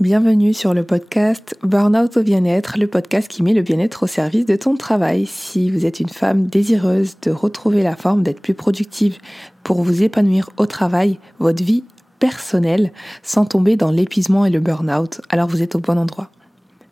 Bienvenue sur le podcast Burnout au bien-être, le podcast qui met le bien-être au service de ton travail. Si vous êtes une femme désireuse de retrouver la forme, d'être plus productive pour vous épanouir au travail, votre vie personnelle, sans tomber dans l'épuisement et le burn-out, alors vous êtes au bon endroit.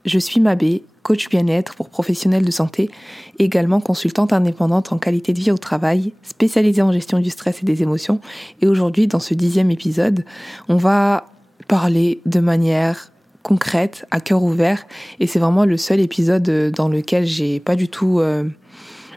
Je suis Mabé, coach bien-être pour professionnels de santé, également consultante indépendante en qualité de vie au travail, spécialisée en gestion du stress et des émotions. Et aujourd'hui, dans ce dixième épisode, on va parler de manière concrète, à cœur ouvert. Et c'est vraiment le seul épisode euh, dans lequel j'ai pas du tout euh,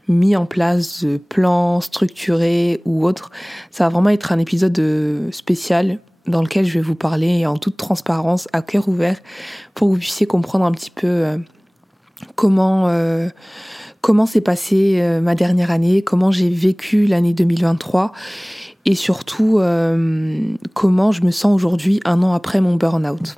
mis en place de plan structuré ou autre. Ça va vraiment être un épisode euh, spécial dans lequel je vais vous parler en toute transparence, à cœur ouvert, pour que vous puissiez comprendre un petit peu comment comment s'est passée ma dernière année, comment j'ai vécu l'année 2023 et surtout euh, comment je me sens aujourd'hui un an après mon burn-out.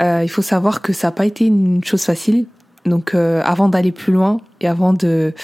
Euh, il faut savoir que ça n'a pas été une chose facile. Donc euh, avant d'aller plus loin et avant de,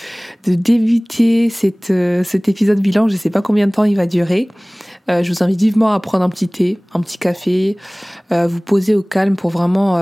de débuter cette, cet épisode bilan, je ne sais pas combien de temps il va durer. je vous invite vivement à prendre un petit thé, un petit café, vous poser au calme pour vraiment,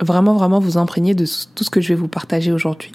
vraiment, vraiment vous imprégner de tout ce que je vais vous partager aujourd'hui.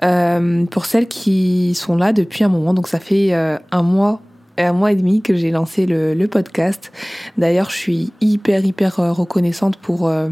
pour celles qui sont là depuis un moment, donc ça fait un mois un mois et demi que j'ai lancé le, podcast. D'ailleurs, je suis hyper hyper euh, reconnaissante pour euh,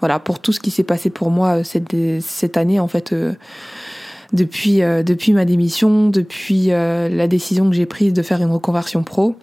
voilà pour tout ce qui s'est passé pour moi euh, cette cette année en fait. depuis, depuis ma démission, depuis la décision que j'ai prise de faire une reconversion pro.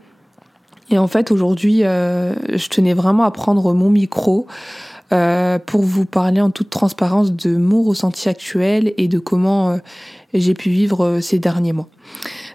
Et en fait, aujourd'hui, je tenais vraiment à prendre mon micro pour vous parler en toute transparence de mon ressenti actuel et de comment j'ai pu vivre ces derniers mois.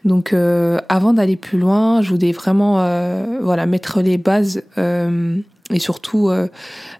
Donc euh, avant d'aller plus loin, je voulais vraiment euh, voilà mettre les bases euh, et surtout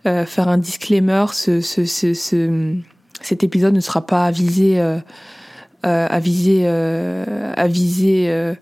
faire un disclaimer. Ce, ce, ce, cet épisode ne sera pas avisé à viser à viser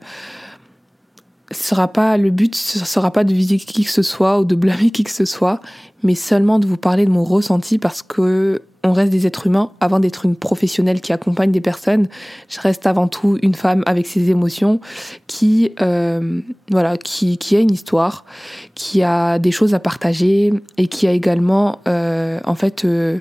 ce sera pas le but ce sera pas de viser qui que ce soit ou de blâmer qui que ce soit mais seulement de vous parler de mon ressenti parce que on reste des êtres humains avant d'être une professionnelle qui accompagne des personnes. Je reste avant tout une femme avec ses émotions qui, euh, voilà, qui, qui a une histoire, qui a des choses à partager et qui a également, euh, en fait, euh,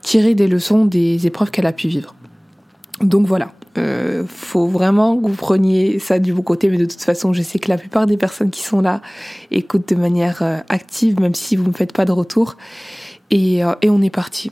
tiré des leçons des épreuves qu'elle a pu vivre. Donc voilà. Euh, faut vraiment que vous preniez ça du bon côté, mais de toute façon, je sais que la plupart des personnes qui sont là écoutent de manière euh, active, même si vous ne me faites pas de retour. Et, euh, et on est parti.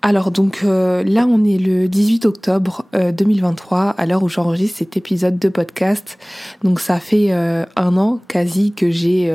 Alors donc euh, là on est le 18 octobre 2023 à l'heure où j'enregistre cet épisode de podcast. Donc ça fait un an quasi que j'ai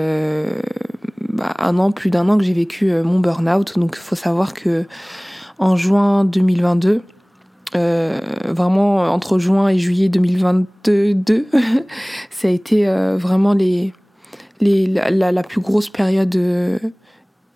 bah, un an plus d'un an que j'ai vécu mon burn-out. Donc faut savoir que en juin 2022 euh, vraiment entre juin et juillet 2022, ça a été vraiment les, les la, la, plus grosse période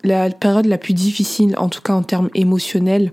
la période la plus difficile, en tout cas en termes émotionnels,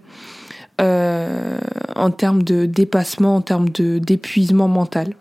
euh, en termes de dépassement, en termes d'épuisement mental.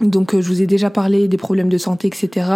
Donc euh, je vous ai déjà parlé des problèmes de santé, etc.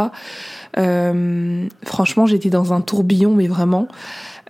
Euh, franchement, j'étais dans un tourbillon, mais vraiment.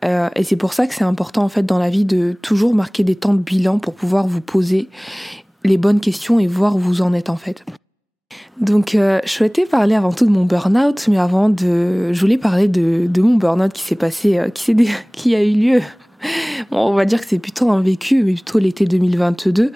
Euh, et c'est pour ça que c'est important en fait dans la vie de toujours marquer des temps de bilan pour pouvoir vous poser les bonnes questions et voir où vous en êtes en fait. Donc, euh, je souhaitais parler avant tout de mon burn-out, mais avant de, je voulais parler de, de mon burn-out qui s'est passé, euh, qui s'est, qui a eu lieu. On va dire que c'est plutôt un vécu, mais plutôt l'été 2022.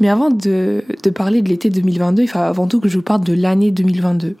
Mais avant de, de parler de l'été 2022, il faut avant tout que je vous parle de l'année 2022.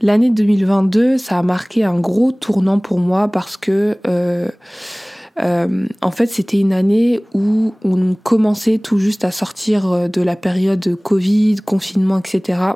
L'année 2022, ça a marqué un gros tournant pour moi parce que euh, euh, en fait, c'était une année où on commençait tout juste à sortir euh, de la période Covid, confinement, etc.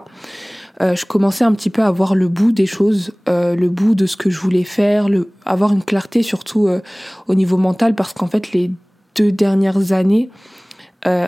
Euh, je commençais un petit peu à voir le bout des choses, euh, le bout de ce que je voulais faire, le, avoir une clarté surtout euh, au niveau mental, parce qu'en fait, les deux dernières années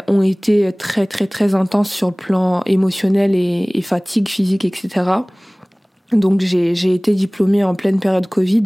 ont été très très très intenses sur le plan émotionnel et, et fatigue physique, etc. Donc j'ai été diplômée en pleine période Covid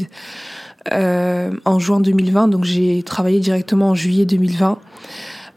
euh, en juin 2020, donc j'ai travaillé directement en juillet 2020.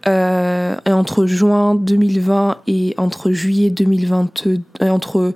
Euh, entre juin 2020 et entre juillet 2022, euh, entre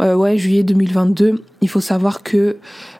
euh, ouais juillet 2022, il faut savoir que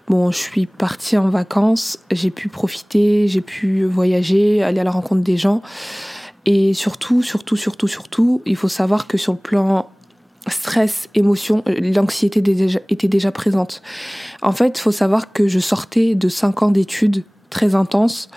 bon, je suis partie en vacances, j'ai pu profiter, j'ai pu voyager, aller à la rencontre des gens, et surtout, surtout, surtout, surtout, il faut savoir que sur le plan stress, émotion, l'anxiété était déjà présente. En fait, faut savoir que je sortais de 5 ans d'études très intenses.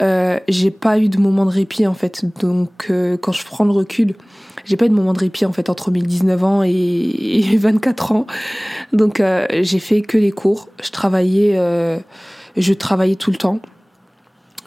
Euh, j'ai pas eu de moment de répit en fait. Donc euh, quand je prends le recul, j'ai pas eu de moment de répit en fait entre mes 19 ans et, 24 ans. Donc euh, j'ai fait que les cours. Je travaillais, euh, je travaillais tout le temps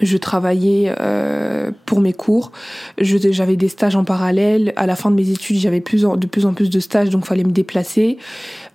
je travaillais euh, pour mes cours, j'avais des stages en parallèle. À la fin de mes études, j'avais de plus en plus de stages, donc fallait me déplacer.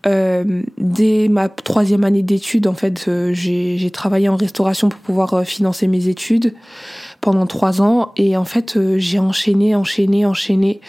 Euh, dès ma troisième année d'études, en fait, euh, j'ai travaillé en restauration pour pouvoir euh, financer mes études pendant trois ans. Et en fait, j'ai enchaîné, enchaîné, enchaîné.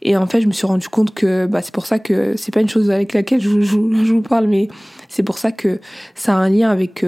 Et en fait, je me suis rendu compte que bah, c'est pour ça que c'est pas une chose avec laquelle je, je, vous parle, mais c'est pour ça que ça a un lien avec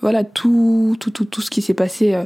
voilà tout, tout, tout, tout ce qui s'est passé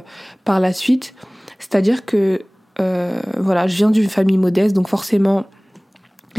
par la suite. C'est-à-dire que voilà, je viens d'une famille modeste, donc forcément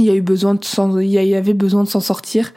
il y a eu besoin de il y avait besoin de s'en sortir.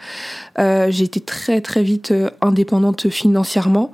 j'ai été très très vite indépendante financièrement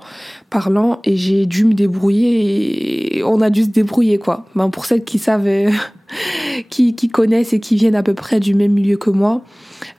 parlant et j'ai dû me débrouiller et on a dû se débrouiller quoi. Ben, pour celles qui savent, qui, qui connaissent et qui viennent à peu près du même milieu que moi,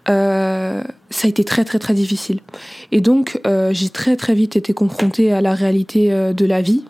euh, ça a été très très très difficile. Et donc euh, j'ai très très vite été confrontée à la réalité euh, de la vie.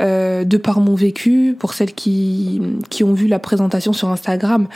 Euh, de par mon vécu, pour celles qui, qui ont vu la présentation sur Instagram,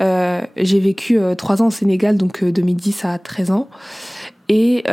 euh, j'ai vécu trois ans au Sénégal, donc 2010 à 13 ans. Et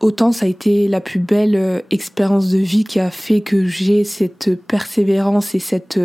autant ça a été la plus belle expérience de vie qui a fait que j'ai cette persévérance et cette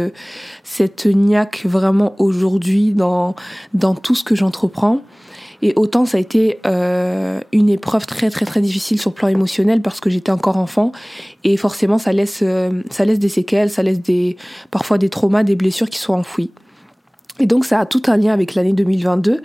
cette niaque vraiment aujourd'hui dans dans tout ce que j'entreprends et autant ça a été euh, une épreuve très très très difficile sur le plan émotionnel parce que j'étais encore enfant et forcément ça laisse euh, ça laisse des séquelles, ça laisse des parfois des traumas, des blessures qui sont enfouies. Et donc ça a tout un lien avec l'année 2022.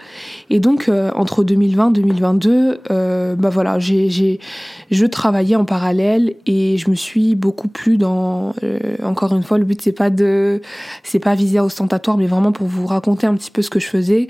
Et donc euh, entre 2020 2022, euh, bah voilà, j'ai je travaillais en parallèle et je me suis beaucoup plus dans euh, encore une fois le but c'est pas de c'est pas visé à ostentatoire mais vraiment pour vous raconter un petit peu ce que je faisais.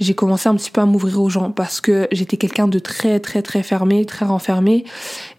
J'ai commencé un petit peu à m'ouvrir aux gens parce que j'étais quelqu'un de très très très fermé, très renfermé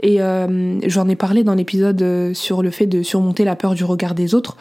et euh, j'en ai parlé dans l'épisode sur le fait de surmonter la peur du regard des autres.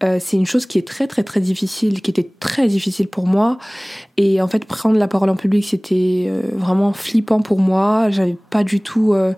c'est une chose qui est très très très difficile, qui était très très difficile pour moi. Et en fait, prendre la parole en public, c'était euh, vraiment flippant pour moi. J'avais pas du tout, euh,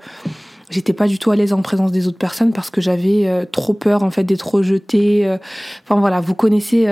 j'étais pas du tout à l'aise en présence des autres personnes parce que j'avais euh, trop peur en fait d'être rejetée. Enfin voilà, vous connaissez,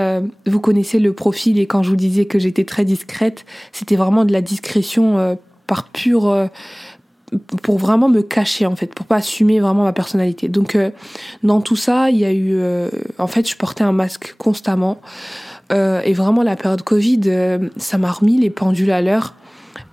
vous connaissez le profil et quand je vous disais que j'étais très discrète, c'était vraiment de la discrétion par pure pour vraiment me cacher en fait, pour pas assumer vraiment ma personnalité. Donc dans tout ça, il y a eu en fait, je portais un masque constamment. Euh, et vraiment, la période Covid, euh, ça m'a remis les pendules à l'heure.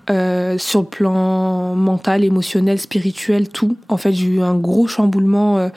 Euh, sur le plan mental, émotionnel, spirituel, tout. En fait, j'ai eu un gros chamboulement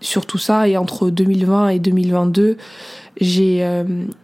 sur tout ça. Et entre 2020 et 2022, j'ai,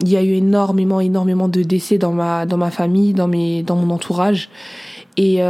il y a eu énormément, énormément de décès dans ma, dans ma famille, dans mes, dans mon entourage. Et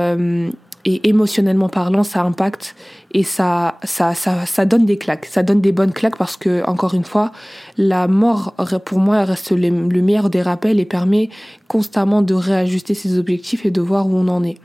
et émotionnellement parlant, ça impacte et ça, ça, ça, ça donne des claques. Ça donne des bonnes claques parce que, encore une fois, la mort, pour moi, reste le, meilleur des rappels et permet constamment de réajuster ses objectifs et de voir où on en est.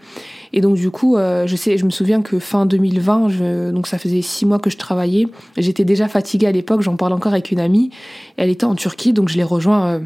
Et donc du coup, euh, je sais, je me souviens que fin 2020, je, donc ça faisait six mois que je travaillais. J'étais déjà fatiguée à l'époque. J'en parle encore avec une amie. Elle était en Turquie, donc je l'ai rejoint. Euh,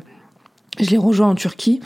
je l'ai rejoint en Turquie.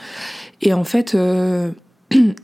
Et en fait, euh,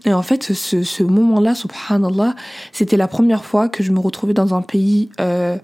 et en fait, ce, ce moment-là, subhanallah, c'était la première fois que je me retrouvais dans un pays euh,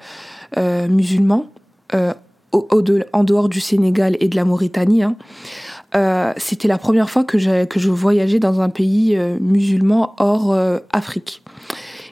euh, musulman, euh, au, en dehors du Sénégal et de la Mauritanie. Hein. Euh, c'était la première fois que, que je voyageais dans un pays euh, musulman hors euh, Afrique.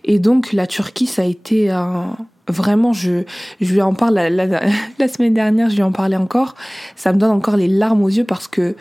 Et donc la Turquie, ça a été un, Vraiment, je, je lui en parle la, semaine dernière, je lui en parlais encore. Ça me donne encore les larmes aux yeux parce que,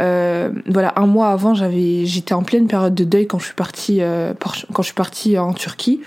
euh, voilà, un mois avant, j'avais, j'étais en pleine période de deuil quand je suis partie, euh, quand je suis partie en Turquie.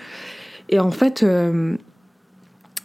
Et en fait, euh,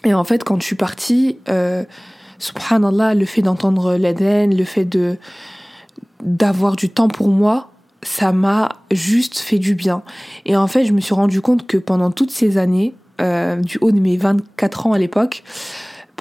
et en fait, quand je suis partie, subhanallah, le fait d'entendre l'Eden, le fait de d'avoir du temps pour moi, ça m'a juste fait du bien. Et en fait, je me suis rendu compte que pendant toutes ces années, euh, du haut de mes 24 ans à l'époque,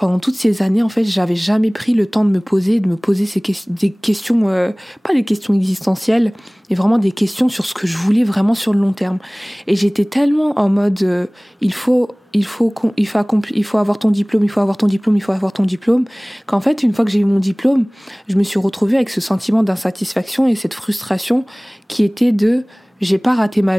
pendant toutes ces années, en fait, j'avais jamais pris le temps de me poser, de me poser ces des questions, euh, pas des questions existentielles, mais vraiment des questions sur ce que je voulais vraiment sur le long terme. Et j'étais tellement en mode, euh, il faut, il faut, il faut il faut avoir ton diplôme, il faut avoir ton diplôme, il faut avoir ton diplôme, qu'en fait, une fois que j'ai eu mon diplôme, je me suis retrouvée avec ce sentiment d'insatisfaction et cette frustration qui était de, j'ai pas raté ma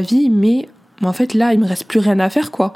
vie, mais en fait là il me reste plus rien à faire quoi.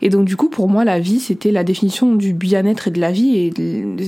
Et donc du coup pour moi la vie c'était la définition du bien-être et de la vie et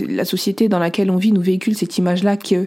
la société dans laquelle on vit nous véhicule cette image là qu'il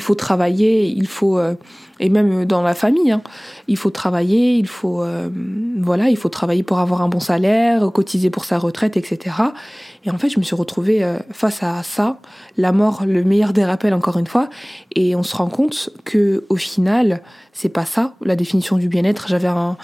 faut travailler il faut euh, et même dans la famille hein, il faut travailler il faut euh, voilà il faut travailler pour avoir un bon salaire cotiser pour sa retraite etc et en fait je me suis retrouvée euh, face à ça la mort le meilleur des rappels encore une fois. Et on se rend compte que au final c'est pas ça la définition du bien-être. J'avais un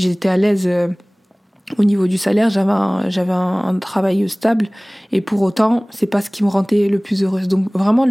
j'étais à l'aise euh, au niveau du salaire, j'avais un, j'avais un, travail stable et pour autant, c'est pas ce qui me rendait le plus heureuse. Donc vraiment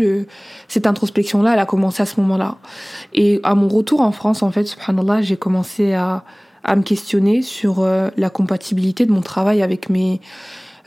cette introspection là, elle a commencé à ce moment-là. Et à mon retour en France en fait, subhanallah, j'ai commencé à à me questionner sur euh, la compatibilité de mon travail avec mes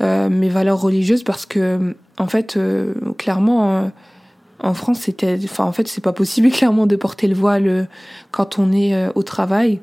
euh, mes valeurs religieuses parce que en fait clairement en France c'était enfin en fait c'est pas possible clairement de porter le voile quand on est au travail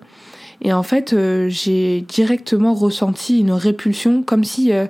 et en fait, euh, j'ai directement ressenti une répulsion, comme si, euh,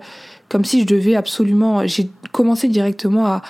comme si je devais absolument. J'ai commencé directement à,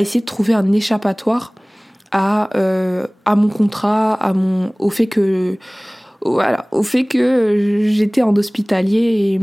essayer de trouver un échappatoire à, euh, à mon contrat, à mon, au fait que, voilà, au fait que j'étais en hospitalier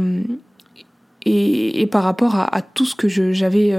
et, et, par rapport à, à tout ce que j'avais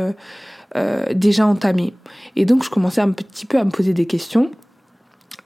déjà entamé. Et donc, je commençais un petit peu à me poser des questions.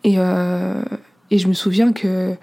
Et, et je me souviens que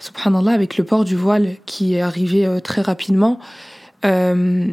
subhanallah, avec le port du voile qui est arrivé euh, très rapidement. Euh,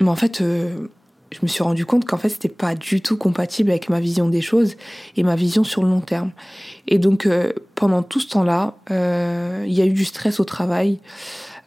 mais en fait, euh, je me suis rendu compte qu'en fait, c'était pas du tout compatible avec ma vision des choses et ma vision sur le long terme. Et donc, pendant tout ce temps-là, il y a eu du stress au travail.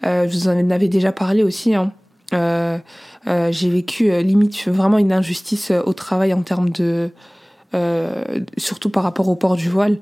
je vous en avais déjà parlé aussi. Hein. j'ai vécu limite vraiment une injustice au travail en termes de surtout par rapport au port du voile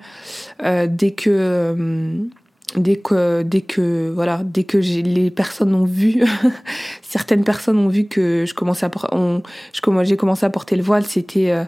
dès que dès que dès que voilà dès que les personnes ont vu certaines personnes ont vu que je commençais à on, je j'ai commencé à porter le voile c'était euh,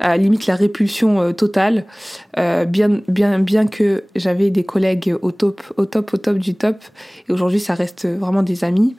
à limite la répulsion euh, totale. Euh, bien bien bien que j'avais des collègues au top au top au top du top et aujourd'hui ça reste vraiment des amis.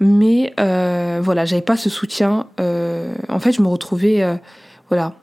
Mais voilà j'avais pas ce soutien en fait je me retrouvais voilà.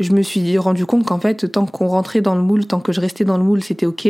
Je me suis rendu compte qu'en fait tant qu'on rentrait dans le moule tant que je restais dans le moule c'était ok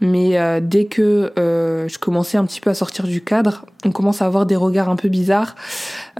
mais euh, dès que euh, je commençais un petit peu à sortir du cadre, on commence à avoir des regards un peu bizarres,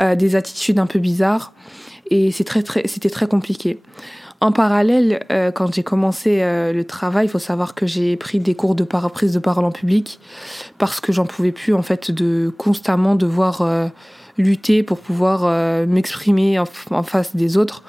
euh, des attitudes un peu bizarres, et c'est très très, c'était très compliqué. En parallèle, quand j'ai commencé le travail, il faut savoir que j'ai pris des cours de prise de parole en public parce que j'en pouvais plus en fait de constamment devoir lutter pour pouvoir m'exprimer en, en, face des autres.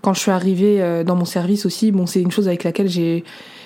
Quand je suis arrivée dans mon service aussi, bon, c'est une chose avec laquelle j'ai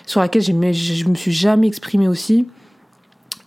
sur laquelle je me suis jamais exprimée aussi.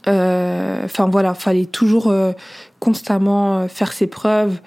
Euh, enfin voilà, fallait toujours euh, constamment euh, faire ses preuves,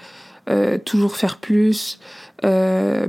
toujours faire plus.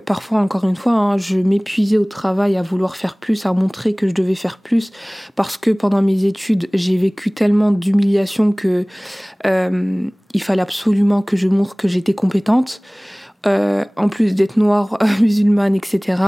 parfois, encore une fois, hein, je m'épuisais au travail à vouloir faire plus, à montrer que je devais faire plus, parce que pendant mes études, j'ai vécu tellement d'humiliation que il fallait absolument que je montre que j'étais compétente. en plus d'être noire, musulmane, etc.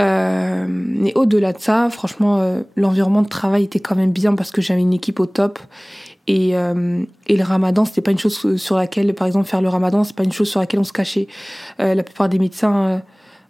Euh, mais au-delà de ça, franchement, euh, l'environnement de travail était quand même bien parce que j'avais une équipe au top. Et, euh, et le ramadan, c'était pas une chose sur laquelle, par exemple, faire le ramadan, c'est pas une chose sur laquelle on se cachait. Euh, la plupart des médecins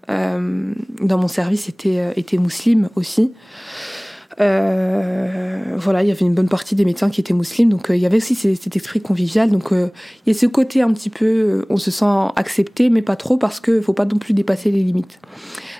euh, dans mon service étaient, étaient musulmans aussi. Voilà, il y avait une bonne partie des médecins qui étaient musulmans, donc il y avait aussi cet esprit convivial. Donc il y a ce côté un petit peu, on se sent accepté, mais pas trop parce que faut pas non plus dépasser les limites.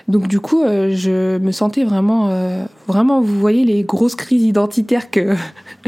Donc du coup, euh, je me sentais vraiment, euh, vraiment, vous voyez les grosses crises identitaires que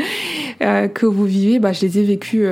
euh, que vous vivez, bah, je les ai vécues,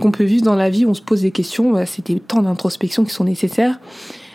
qu'on peut vivre dans la vie. On se pose des questions. Bah, c'était tant d'introspection qui sont nécessaires.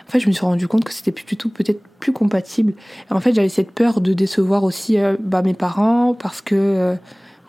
En fait, je me suis rendu compte que c'était tout peut-être plus compatible. En fait, j'avais cette peur de décevoir aussi bah, mes parents parce que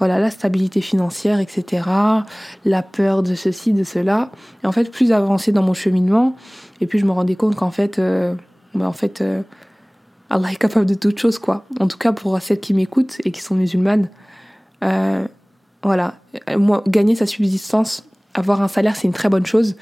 voilà la stabilité financière, etc. La peur de ceci, de cela. Et en fait, plus avancé dans mon cheminement, et puis je me rendais compte qu'en fait mais en fait, euh, Allah est capable de toutes choses, quoi. En tout cas, pour celles qui m'écoutent et qui sont musulmanes, euh, voilà. Moi, gagner sa subsistance avoir un salaire, c'est une très bonne chose.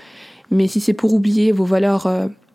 Mais si c'est pour oublier vos valeurs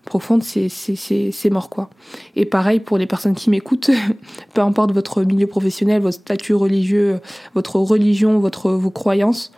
profondes, c'est mort quoi. Et pareil pour les personnes qui m'écoutent, peu importe votre milieu professionnel, votre statut religieux, votre religion, votre, vos croyances,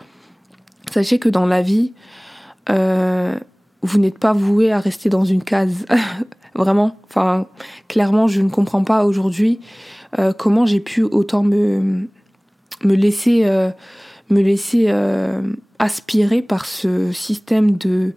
sachez que dans la vie, euh, vous n'êtes pas voué à rester dans une case. Vraiment. Clairement, je ne comprends pas aujourd'hui euh, comment j'ai pu autant me, laisser, me laisser euh, aspirer par ce système de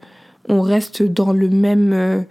on reste dans le même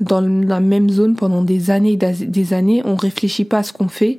dans la même zone pendant des années des années, on réfléchit pas à ce qu'on fait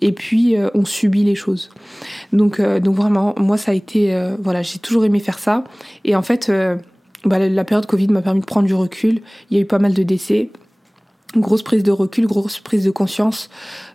et puis on subit les choses. Donc donc vraiment moi ça a été voilà, j'ai toujours aimé faire ça et en fait bah, la période Covid m'a permis de prendre du recul. Il y a eu pas mal de décès, grosse prise de recul, grosse prise de conscience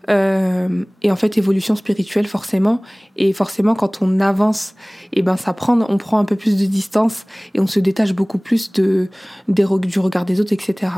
euh, et en fait évolution spirituelle forcément. Et forcément quand on avance, et eh ben ça prend, on prend un peu plus de distance et on se détache beaucoup plus de des, du regard des autres, etc.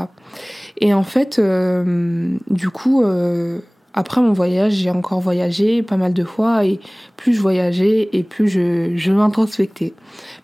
Et en fait, euh, du coup. Euh, après mon voyage, j'ai encore voyagé pas mal de fois et plus je voyageais et plus je, je m'introspectais.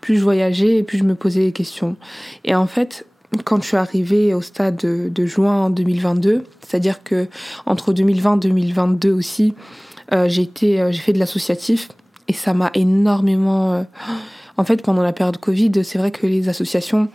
Plus je voyageais et plus je me posais des questions. Et en fait, quand je suis arrivée au stade de, juin 2022, c'est-à-dire que entre 2020 et 2022 aussi, euh, j'ai été, euh, j'ai fait de l'associatif et ça m'a énormément. Euh, en fait, pendant la période Covid, c'est vrai que les associations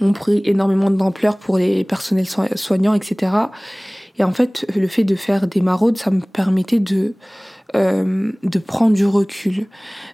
ont pris énormément d'ampleur pour les personnels soignants, etc. Et en fait, le fait de faire des maraudes, ça me permettait de euh, de prendre du recul,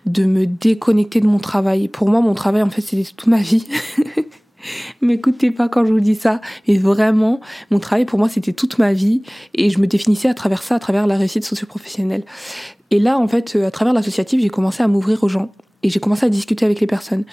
de me déconnecter de mon travail. Pour moi, mon travail, en fait, c'était toute ma vie. M'écoutez pas quand je vous dis ça, mais vraiment, mon travail pour moi c'était toute ma vie et je me définissais à travers ça, à travers la réussite socio-professionnelle. Et là, en fait, euh, à travers l'associatif, j'ai commencé à m'ouvrir aux gens et j'ai commencé à discuter avec les personnes.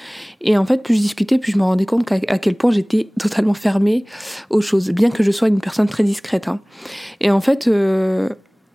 Et en fait, plus je discutais, plus je me rendais compte à quel point j'étais totalement fermée aux choses, bien que je sois une personne très discrète. Hein. Et en fait, euh,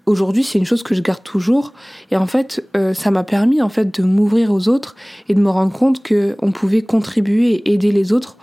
aujourd'hui, c'est une chose que je garde toujours. Et en fait, euh, ça m'a permis en fait de m'ouvrir aux autres et de me rendre compte que on pouvait contribuer et aider les autres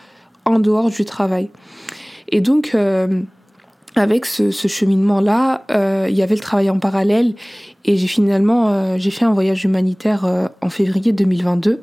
en dehors du travail. Et donc, euh, avec ce, ce cheminement-là, euh, il y avait le travail en parallèle et j'ai finalement j'ai fait un voyage humanitaire en février 2022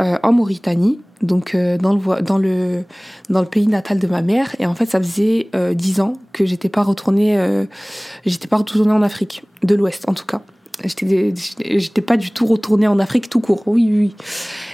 euh, en Mauritanie, donc dans le dans le dans le pays natal de ma mère et en fait ça faisait dix ans que j'étais pas retournée j'étais pas retournée en Afrique de l'Ouest en tout cas. J'étais j'étais pas du tout retournée en Afrique tout court. Oui oui.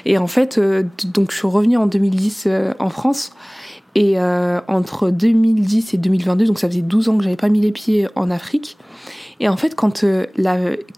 Et en fait donc je suis revenue en 2010 en France et euh, entre 2010 et 2022, donc ça faisait 12 ans que j'avais pas mis les pieds en Afrique. Et en fait, quand euh,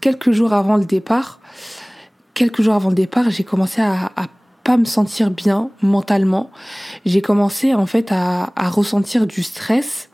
quelques jours avant le départ, quelques jours avant le départ, j'ai commencé à pas me sentir bien mentalement. J'ai commencé en fait à, ressentir du stress.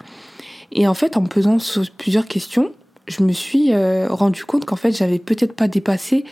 Et en fait, en me posant plusieurs questions, je me suis euh, rendu compte qu'en fait, j'avais peut-être pas dépassé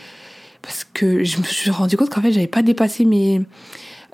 parce que je me suis rendu compte qu'en fait, j'avais pas dépassé mes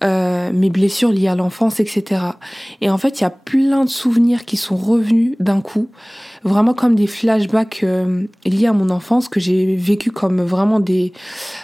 euh, mes blessures liées à l'enfance, etc. Et en fait, il y a plein de souvenirs qui sont revenus d'un coup, vraiment comme des flashbacks euh, liés à mon enfance que j'ai vécu comme vraiment des.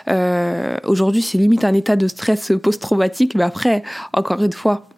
Euh, Aujourd'hui, c'est limite un état de stress post-traumatique, mais après, encore une fois.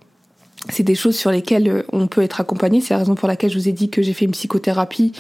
C'est des choses sur lesquelles euh, on peut être accompagné. C'est la raison pour laquelle je vous ai dit que j'ai fait une psychothérapie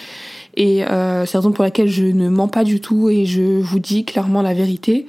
et euh, c'est la raison pour laquelle je ne mens pas du tout et je vous dis clairement la vérité.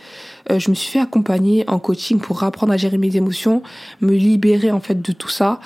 Euh, je me suis fait accompagner en coaching pour apprendre à gérer mes émotions, me libérer en fait de tout ça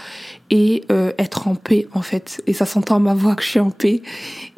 et euh, être en paix en fait. Et ça s'entend à ma voix que je suis en paix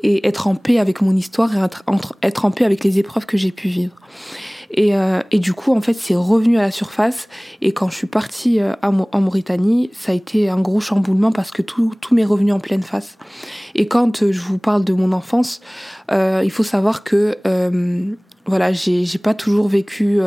et être en paix avec mon histoire et être, être en paix avec les épreuves que j'ai pu vivre. Et, euh, et, du coup, en fait, c'est revenu à la surface. Et quand je suis partie euh, en Mauritanie, ça a été un gros chamboulement parce que tout, m'est revenu en pleine face. Et quand je vous parle de mon enfance, euh, il faut savoir que voilà, j'ai j'ai pas toujours vécu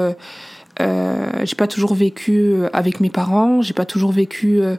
euh, euh, j'ai pas toujours vécu euh, avec mes parents, j'ai pas toujours vécu, euh,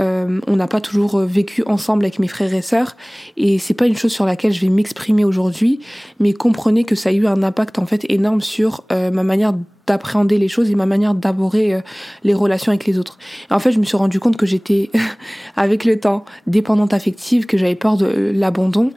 euh on n'a pas toujours vécu ensemble avec mes frères et sœurs, et c'est pas une chose sur laquelle je vais m'exprimer aujourd'hui, mais comprenez que ça a eu un impact en fait énorme sur ma manière d'appréhender les choses et ma manière d'aborder les relations avec les autres. en fait, je me suis rendu compte que j'étais, avec le temps, dépendante affective, que j'avais peur de l'abandon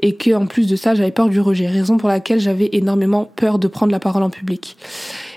et que en plus de ça, j'avais peur du rejet. Raison pour laquelle j'avais énormément peur de prendre la parole en public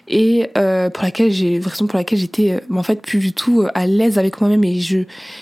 et euh, pour laquelle j'ai raison pour laquelle j'étais euh, en fait plus du tout euh, à l'aise avec moi-même et je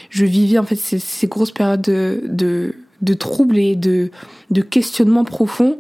je vivais en fait ces, ces grosses périodes de de, de troubles et de de questionnements profonds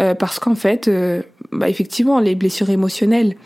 euh, parce qu'en fait euh, bah effectivement les blessures émotionnelles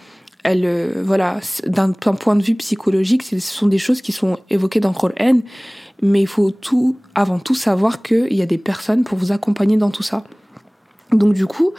elle, voilà, d'un point de vue psychologique, ce sont des choses qui sont évoquées dans le Coran, mais il faut tout, avant tout, savoir qu'il y a des personnes pour vous accompagner dans tout ça. Donc du coup,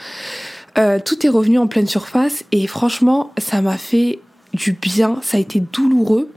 euh, tout est revenu en pleine surface et franchement, ça m'a fait du bien. Ça a été douloureux.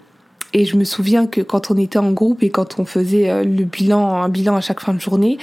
Et je me souviens que quand on était en groupe et quand on faisait euh, le bilan, un bilan à chaque fin de journée,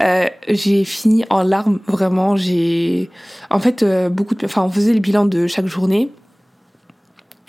euh, j'ai fini en larmes. Vraiment, j'ai, en fait, beaucoup de, enfin, on faisait le bilan de chaque journée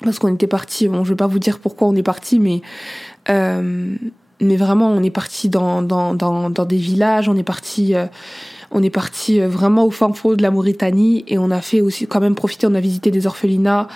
parce qu'on était parti. Bon, je vais pas vous dire pourquoi on est parti, mais mais vraiment, on est parti dans dans dans, dans des villages. On est parti on est parti euh, vraiment au fin fond de la Mauritanie et on a fait aussi quand même profiter, on a visité des orphelinats,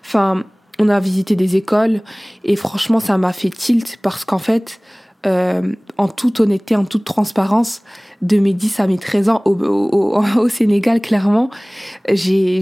enfin on a visité des écoles et franchement ça m'a fait tilt parce qu'en fait euh, en toute honnêteté, en toute transparence, de mes 10 à mes 13 ans au, au, au Sénégal, clairement, j'ai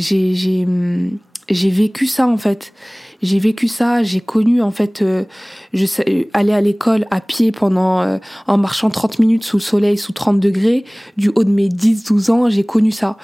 vécu ça en fait j'ai vécu ça, j'ai connu en fait, euh, je aller à l'école à pied pendant, euh, en marchant 30 minutes sous le soleil, sous 30 degrés, du haut de mes 10-12 ans, j'ai connu ça.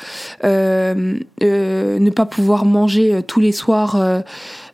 Ne pas pouvoir manger tous les soirs.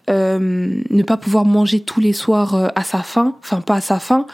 ne pas pouvoir manger tous les soirs à sa faim, enfin pas à sa faim,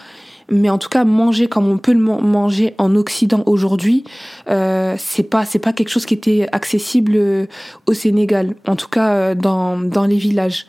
mais en tout cas manger comme on peut le manger en Occident aujourd'hui, euh, c'est pas c'est pas quelque chose qui était accessible euh, au Sénégal, en tout cas euh, dans dans les villages.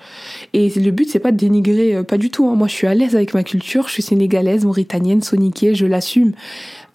Et le but c'est pas de dénigrer, euh, pas du tout. Hein. Moi je suis à l'aise avec ma culture, je suis sénégalaise, mauritanienne, soniquée, je l'assume.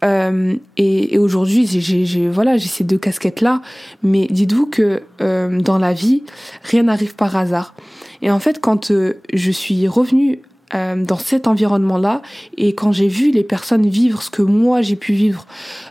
Euh, et, et aujourd'hui, j'ai, voilà, j'ai ces deux casquettes là. Mais dites-vous que euh, dans la vie, rien n'arrive par hasard. Et en fait, quand je suis revenue euh, dans cet environnement-là. Et quand j'ai vu les personnes vivre ce que moi j'ai pu vivre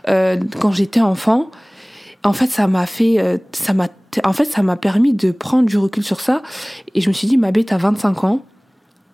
euh, quand j'étais enfant, en fait, ça m'a fait, euh, ça m'a, en fait, ça m'a permis de prendre du recul sur ça. Et je me suis dit, ma bête, t'as 25 ans.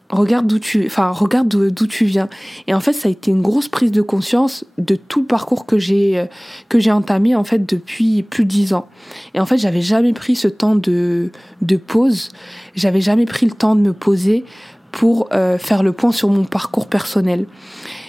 Regarde d'où tu, enfin, regarde d'où tu viens. Et en fait, ça a été une grosse prise de conscience de tout le parcours que j'ai, que j'ai entamé, en fait, depuis plus de 10 ans. Et en fait, j'avais jamais pris ce temps de, de pause. J'avais jamais pris le temps de me poser pour euh, faire le point sur mon parcours personnel.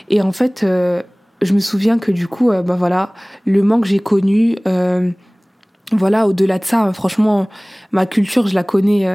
Et en fait, euh, je me souviens que du coup, euh, bah voilà, le manque que j'ai connu, voilà, au-delà de ça, franchement, ma culture, je la connais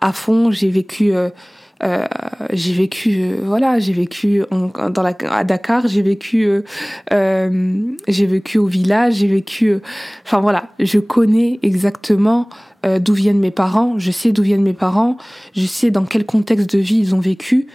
à fond. J'ai vécu euh, j'ai vécu, euh, voilà, j'ai vécu dans la, à Dakar, j'ai vécu, euh, j'ai vécu au village, j'ai vécu, enfin voilà, je connais exactement d'où viennent mes parents, je sais d'où viennent mes parents, je sais dans quel contexte de vie ils ont vécu.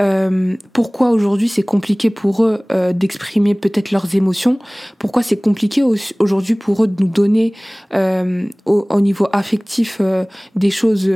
Euh, pourquoi aujourd'hui c'est compliqué pour eux d'exprimer peut-être leurs émotions, pourquoi c'est compliqué aujourd'hui pour eux de nous donner euh, au, niveau affectif des choses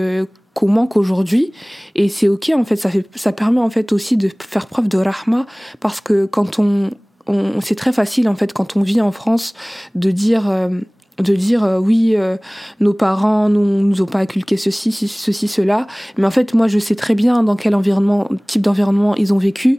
qu'on manque aujourd'hui et c'est ok en fait ça fait ça permet en fait aussi de faire preuve de rahma parce que quand on, on c'est très facile en fait quand on vit en France de dire euh, de dire euh, oui euh, nos parents nous nous ont pas inculqué ceci ceci cela. Mais en fait moi je sais très bien dans quel environnement type d'environnement ils ont vécu.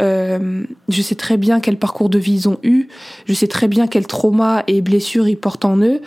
Euh, je sais très bien quel parcours de vie ils ont eu. Je sais très bien quel trauma et blessures ils portent en eux.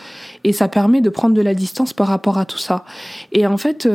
Et ça permet de prendre de la distance par rapport à tout ça. Et en fait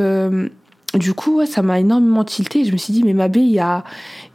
du coup ouais, ça m'a énormément tilté. Je me suis dit mais ma il y a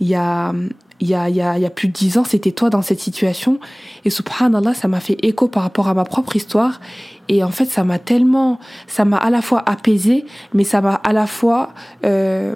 il y a il y a, il y a, y a plus de dix ans, c'était toi dans cette situation. Et subhanallah, ça m'a fait écho par rapport à ma propre histoire. Et en fait, ça m'a tellement, ça m'a à la fois apaisé, mais ça m'a à la fois euh,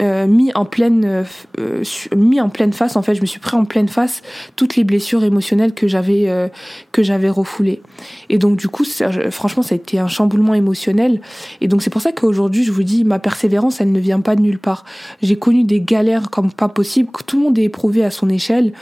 euh, mis en pleine euh, mis en pleine face en fait je me suis pris en pleine face toutes les blessures émotionnelles que j'avais euh, que j'avais refoulées. Et donc du coup franchement ça a été un chamboulement émotionnel. Et donc c'est pour ça qu'aujourd'hui je vous dis ma persévérance elle ne vient pas de nulle part. J'ai connu des galères comme pas possible que tout le monde ait éprouvé à son échelle.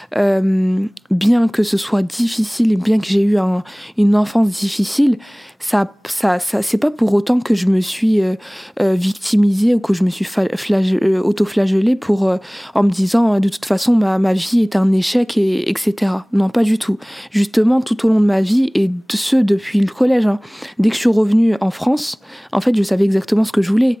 Bien que ce soit difficile et bien que j'ai eu un, une enfance difficile ça, ça, ça c'est pas pour autant que je me suis euh, euh victimisée ou que je me suis euh, auto-flagellée pour euh, en me disant de toute façon ma, ma vie est un échec et etc. Non, pas du tout. Justement, tout au long de ma vie et ce depuis le collège, hein, dès que je suis revenue en France, en fait, je savais exactement ce que je voulais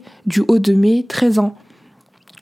du haut de mes 13 ans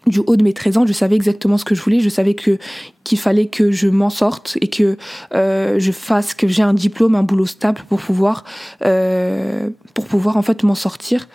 du haut de mes 13 ans, je savais exactement ce que je voulais, je savais que qu'il fallait que je m'en sorte et que euh, je fasse que j'ai un diplôme, un boulot stable pour pouvoir euh, pour pouvoir en fait m'en sortir.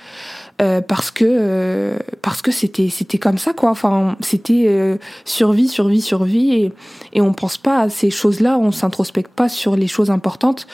Euh, parce que parce que c'était c'était comme ça quoi, enfin c'était survie survie survie et et on pense pas à ces choses-là, on s'introspecte pas sur les choses importantes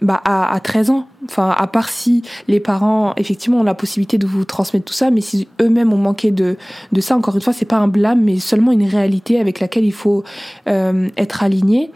bah, à, à 13 ans. Enfin, à part si les parents, effectivement, ont la possibilité de vous transmettre tout ça, mais si eux-mêmes ont manqué de, de ça, encore une fois, c'est pas un blâme, mais seulement une réalité avec laquelle il faut euh, être aligné.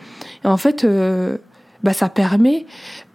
Et en fait, euh, bah, ça permet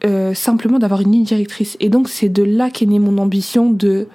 euh, simplement d'avoir une ligne directrice. Et donc, c'est de là qu'est née mon ambition de,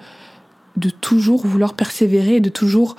de toujours vouloir persévérer, de toujours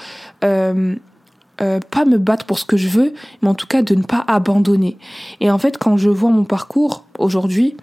euh, euh, pas me battre pour ce que je veux, mais en tout cas de ne pas abandonner. Et en fait, quand je vois mon parcours aujourd'hui,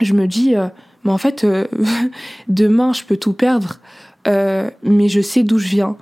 je me dis, euh, mais en fait, euh, demain, je peux tout perdre, mais je sais d'où je viens.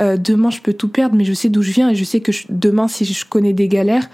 demain, je peux tout perdre, mais je sais d'où je viens et je sais que demain, si je connais des galères,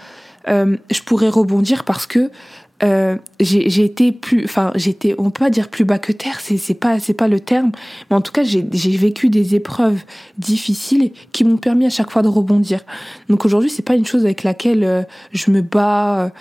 je pourrais rebondir parce que euh, j'ai été plus enfin j'étais on peut pas dire plus bas que terre c'est pas c'est pas le terme mais en tout cas j'ai vécu des épreuves difficiles qui m'ont permis à chaque fois de rebondir. Donc aujourd'hui c'est pas une chose avec laquelle euh, je me bats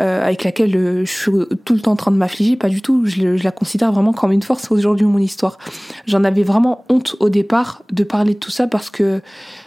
euh, avec laquelle euh, je suis tout le temps en train de m'affliger pas du tout. Je, je, la considère vraiment comme une force aujourd'hui mon histoire. J'en avais vraiment honte au départ de parler de tout ça parce que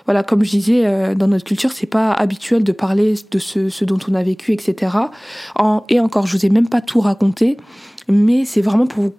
voilà, comme je disais, euh, dans notre culture, c'est pas habituel de parler de ce, ce dont on a vécu, etc. En, je vous ai même pas tout raconté, mais c'est vraiment pour,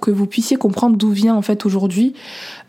que vous puissiez comprendre d'où vient en fait aujourd'hui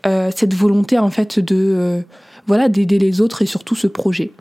euh, cette volonté en fait de euh, voilà d'aider les autres et surtout ce projet.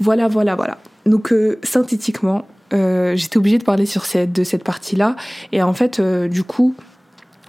Voilà, voilà, voilà. Donc euh, synthétiquement, j'étais obligée de parler sur cette de cette partie-là et en fait, du coup.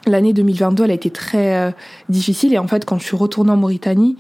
L'année 2022, elle a été très difficile et en fait, quand je suis retournée en Mauritanie,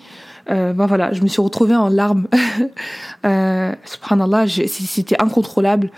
euh, ben voilà, je me suis retrouvée en larmes. euh, subhanallah, c'était incontrôlable.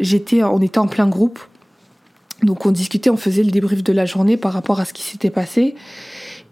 J'étais, on était en plein groupe. Donc on discutait, on faisait le débrief de la journée par rapport à ce qui s'était passé.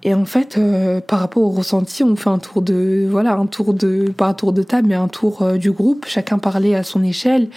Et en fait, euh, par rapport au ressenti, on fait un tour de, voilà, un tour de, pas un tour de table, mais un tour euh, du groupe. Chacun parlait à son échelle.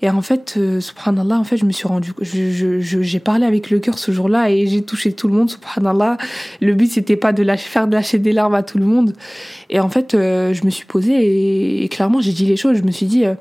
Et en fait, euh, subhanallah, en fait, je me suis rendu, j'ai je, je, parlé avec le cœur ce jour-là et j'ai touché tout le monde, subhanallah. Le but, c'était pas de lâcher, faire lâcher des larmes à tout le monde. Et en fait, euh, je me suis posée et, et clairement, j'ai dit les choses. Je me suis dit, euh,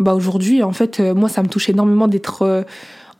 bah aujourd'hui, en fait, moi, ça me touche énormément d'être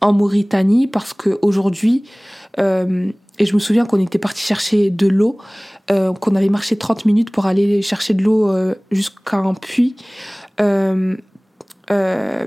en Mauritanie parce que aujourd'hui, et je me souviens qu'on était parti chercher de l'eau, euh, qu'on avait marché 30 minutes pour aller chercher de l'eau euh, jusqu'à un puits. Euh,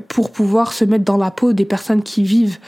pour pouvoir se mettre dans la peau des personnes qui vivent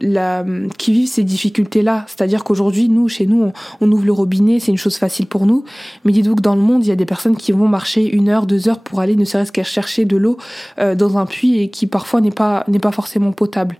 la, qui vivent ces difficultés-là. C'est-à-dire qu'aujourd'hui, nous, chez nous, on, ouvre le robinet, c'est une chose facile pour nous. Mais dites-vous que dans le monde, il y a des personnes qui vont marcher une heure, deux heures pour aller ne serait-ce qu'à chercher de l'eau euh, dans un puits et qui parfois n'est pas n'est pas forcément potable.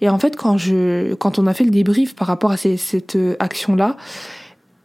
Et en fait, quand je quand on a fait le débrief par rapport à cette action-là,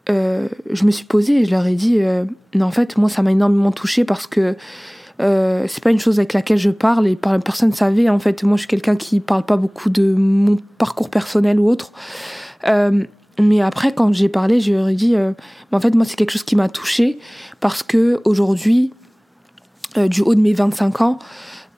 euh, je me suis posée et je leur ai dit, euh, non, en fait, moi, ça m'a énormément touchée parce que euh, c'est pas une chose avec laquelle je parle et personne savait en fait. Moi je suis quelqu'un qui parle pas beaucoup de mon parcours personnel ou autre. Euh, mais après quand j'ai parlé je leur ai dit euh, en fait moi c'est quelque chose qui m'a touché parce que aujourd'hui euh, du haut de mes 25 ans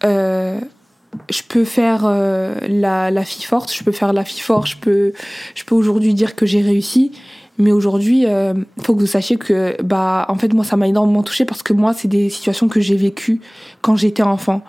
je peux faire la, la fille forte, je peux faire la fille forte, je peux, je peux aujourd'hui dire que j'ai réussi, mais aujourd'hui, il euh, faut que vous sachiez que, bah, en fait, moi, ça m'a énormément touchée parce que moi, c'est des situations que j'ai vécues quand j'étais enfant.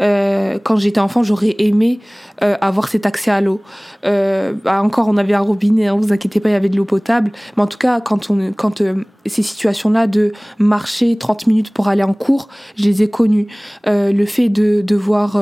Euh, quand j'étais enfant, j'aurais aimé euh, avoir cet accès à l'eau. Euh, bah, encore, on avait un robinet, hein, vous inquiétez pas, il y avait de l'eau potable. Mais en tout cas, quand on, quand euh, ces situations-là de marcher 30 minutes pour aller en cours, je les ai connues. Euh, le fait de devoir,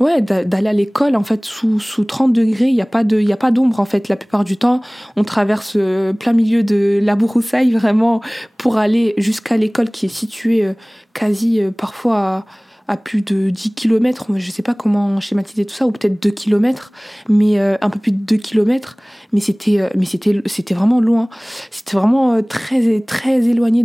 ouais, d'aller à l'école en fait sous sous 30 degrés, il y a pas de, il y a pas d'ombre en fait. La plupart du temps, on traverse plein milieu de la broussaille vraiment pour aller jusqu'à l'école qui est située quasi parfois à plus de 10 km, je sais pas comment schématiser tout ça, ou peut-être 2 km, mais euh, un peu plus de 2 km, mais c'était euh, mais c'était c'était vraiment loin. C'était vraiment euh, très très éloigné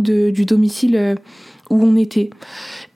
de, du domicile où on était.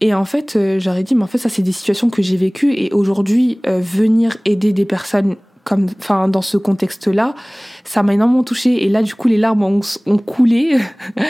Et en fait, j'aurais dit, mais en fait, ça, c'est des situations que j'ai vécues. Et aujourd'hui, venir aider des personnes comme, enfin, dans ce contexte-là, ça m'a énormément touchée. Et là, du coup, les larmes ont, coulé.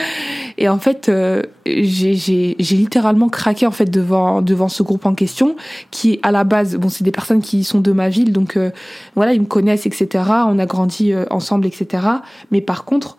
et en fait, euh, j'ai littéralement craqué en fait devant devant ce groupe en question, qui à la base, bon, c'est des personnes qui sont de ma ville, donc euh, voilà, ils me connaissent, etc. On a grandi euh, ensemble, etc. Mais par contre,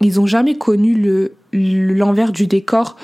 ils ont jamais connu le l'envers du décor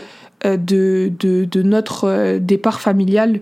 de notre départ familial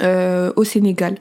euh, au Sénégal.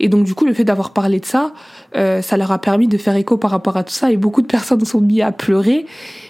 Et donc du coup, le fait d'avoir parlé de ça, euh, ça leur a permis de faire écho par rapport à tout ça. Et beaucoup de personnes sont mis à pleurer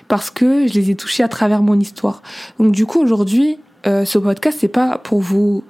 parce que je les ai touchés à travers mon histoire. Donc du coup, aujourd'hui, euh, ce podcast, c'est pas pour vous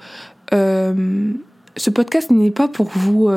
ce podcast n'est pas pour vous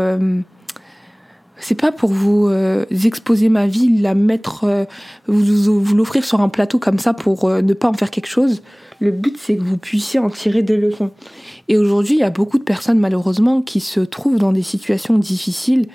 c'est pas pour vous euh, exposer ma vie, la mettre, euh, vous, vous l'offrir sur un plateau comme ça pour euh, ne pas en faire quelque chose. Le but, c'est que vous puissiez en tirer des leçons. Et aujourd'hui, il y a beaucoup de personnes, malheureusement, qui se trouvent dans des situations difficiles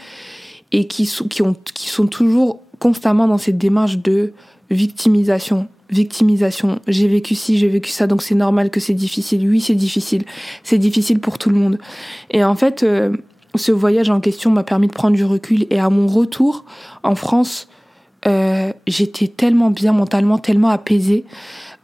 et qui, qui, ont, qui sont toujours constamment dans cette démarche de victimisation. Victimisation. J'ai vécu ci, j'ai vécu ça, donc c'est normal que c'est difficile. Oui, c'est difficile. C'est difficile pour tout le monde. Et en fait, ce voyage en question m'a permis de prendre du recul et à mon retour en France, euh, j'étais tellement bien mentalement, tellement apaisée.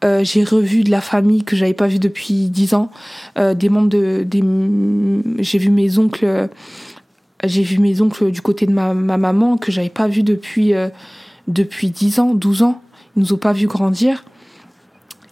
Euh, j'ai revu de la famille que j'avais pas vue depuis dix ans, euh, des membres de, j'ai vu mes oncles, j'ai vu mes oncles du côté de ma, ma maman que j'avais pas vu depuis depuis dix ans, 12 ans. Ils nous ont pas vu grandir.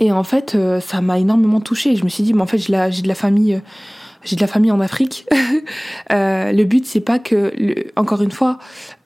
Et en fait, ça m'a énormément touchée. Je me suis dit, mais en fait, j'ai de la famille j'ai de la famille en Afrique. euh, le but c'est pas que, encore une fois,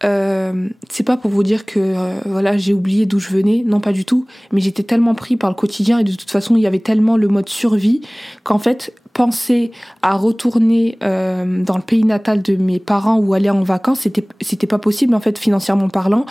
euh, c'est pas pour vous dire que euh, voilà j'ai oublié d'où je venais, non pas du tout. Mais j'étais tellement pris par le quotidien et de toute façon il y avait tellement le mode survie qu'en fait penser à retourner euh, dans le pays natal de mes parents ou aller en vacances, c'était c'était pas possible en fait financièrement parlant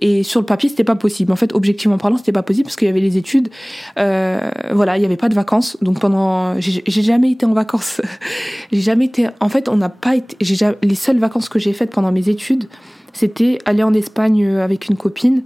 et sur le papier c'était pas possible. En fait objectivement parlant c'était pas possible parce qu'il y avait les études, euh, voilà il y avait pas de vacances donc pendant j'ai jamais été en vacances, j'ai jamais été en fait on n'a pas été j'ai les seules vacances que j'ai faites pendant mes études c'était aller en Espagne euh, avec une copine.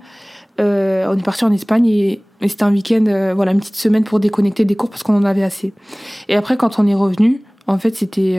Euh, on est parti en Espagne et, c'était un week-end, euh, voilà, une petite semaine pour déconnecter des cours parce qu'on en avait assez. Et après, quand on est revenu, en fait, c'était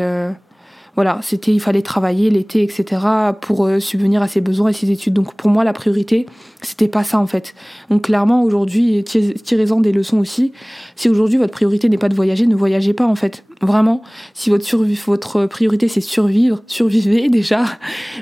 voilà, c'était il fallait travailler l'été, etc. pour euh, subvenir à ses besoins et ses études. Donc pour moi, la priorité, c'était pas ça en fait. Donc clairement, aujourd'hui, tirez-en des leçons aussi. Si aujourd'hui votre priorité n'est pas de voyager, ne voyagez pas en fait. Vraiment, si votre votre priorité c'est survivre, survivez déjà,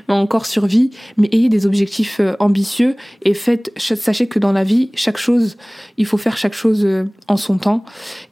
mais encore survie, mais ayez des objectifs euh, ambitieux et faites, sachez que dans la vie, chaque chose, il faut faire chaque chose euh, en son temps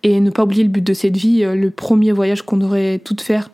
et ne pas oublier le but de cette vie. Le premier voyage qu'on devrait toutes faire,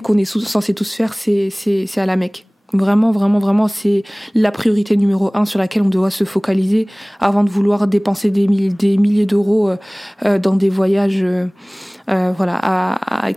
qu'on est censé tous faire, c'est, à la Mecque. Vraiment, vraiment, vraiment, c'est la priorité numéro un sur laquelle on doit se focaliser avant de vouloir dépenser des milliers, d'euros euh, euh, dans des voyages, euh,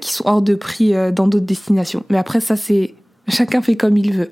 qui sont hors de prix dans d'autres destinations. Mais après, ça, c'est chacun fait comme il veut.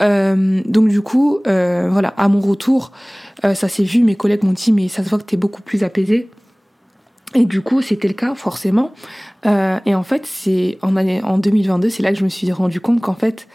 donc du coup, voilà, à mon retour, ça s'est vu. Mes collègues m'ont dit, mais ça se voit que t'es beaucoup plus apaisé. Et du coup, c'était le cas, forcément. Euh, et en fait, c'est en, en 2022, c'est là que je me suis rendu compte qu'en fait,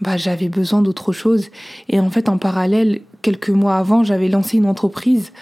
bah, j'avais besoin d'autre chose. Et en fait, en parallèle, quelques mois avant, j'avais lancé une entreprise.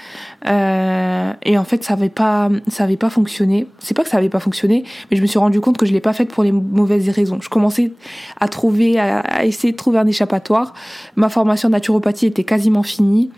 Euh, et en fait, ça avait pas, ça avait pas fonctionné. C'est pas que ça avait pas fonctionné, mais je me suis rendu compte que je l'ai pas faite pour les mauvaises raisons. Je commençais à trouver, à, essayer de trouver un échappatoire. Ma formation en naturopathie était quasiment finie.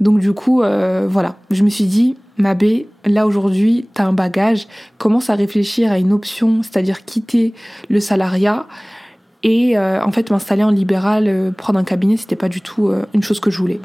Donc du coup, euh, voilà, je me suis dit, Mabé, là aujourd'hui, tu as un bagage, commence à réfléchir à une option, c'est-à-dire quitter le salariat et euh, en fait m'installer en libéral, euh, prendre un cabinet, c'était pas du tout euh, une chose que je voulais.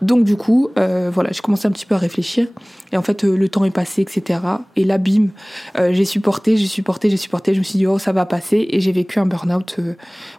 Donc du coup, voilà, j'ai commencé un petit peu à réfléchir et en fait le temps est passé, etc. Et là, bim, j'ai supporté, j'ai supporté, j'ai supporté. Je me suis dit oh ça va passer et j'ai vécu un burn-out.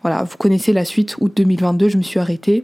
voilà, vous connaissez la suite. Août 2022, je me suis arrêtée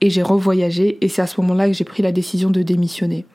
et j'ai revoyagé et c'est à ce moment-là que j'ai pris la décision de démissionner.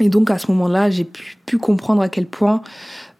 Et donc à ce moment-là, j'ai pu, comprendre à quel point,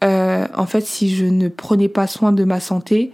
euh, en fait, si je ne prenais pas soin de ma santé,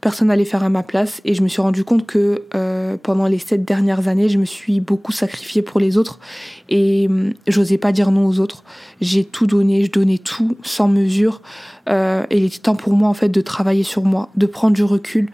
personne n'allait faire à ma place. Et je me suis rendu compte que euh, pendant les sept dernières années, je me suis beaucoup sacrifiée pour les autres et hum, j'osais pas dire non aux autres. J'ai tout donné, je donnais tout sans mesure. Euh, et il était temps pour moi en fait de travailler sur moi, de prendre du recul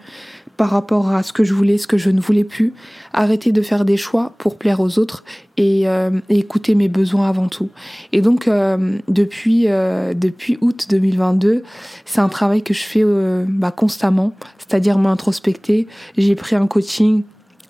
par rapport à ce que je voulais, ce que je ne voulais plus, arrêter de faire des choix pour plaire aux autres et, euh, écouter mes besoins avant tout. Et donc euh, depuis euh, depuis août 2022, c'est un travail que je fais bah, constamment, c'est-à-dire m'introspecter. J'ai pris un coaching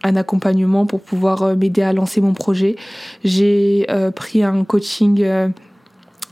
un accompagnement pour pouvoir m'aider à lancer mon projet. J'ai pris un coaching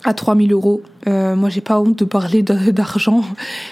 à 3000 euros. Euh, moi, j'ai pas honte de parler d'argent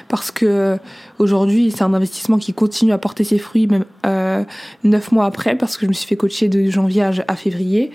parce que aujourd'hui, c'est un investissement qui continue à porter ses fruits même euh, neuf mois après parce que je me suis fait coacher de janvier à, février.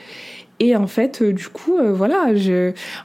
Et en fait, euh, du coup, euh, voilà,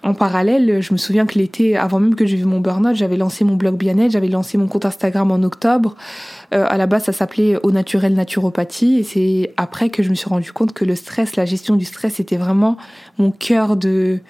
en parallèle, je me souviens que l'été, avant même que j'ai vu mon burn-out, j'avais lancé mon blog bien-être, j'avais lancé mon compte Instagram en octobre. à la base, ça s'appelait Au Naturel Naturopathie. Et c'est après que je me suis rendu compte que le stress, la gestion du stress, était vraiment mon cœur de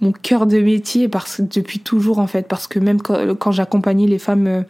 mon cœur de métier parce depuis toujours en fait parce que même quand, j'accompagnais les femmes euh,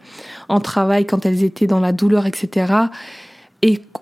en travail quand elles étaient dans la douleur etc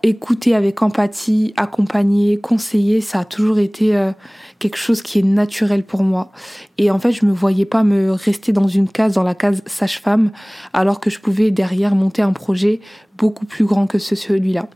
écouter avec empathie, accompagner, conseiller, ça a toujours été euh, quelque chose qui est naturel pour moi. Et en fait, je me voyais pas me rester dans une case, dans la case sage-femme, alors que je pouvais derrière monter un projet beaucoup plus grand que celui-là.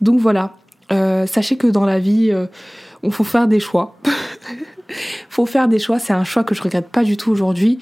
Donc voilà, euh, sachez que dans la vie, euh, on faut faire des choix. faut faire des choix, c'est un choix que je regrette pas du tout aujourd'hui.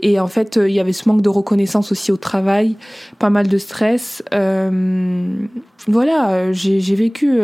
Et en fait, euh, il y avait ce manque de reconnaissance aussi au travail, pas mal de stress. Euh, voilà, euh, j'ai vécu,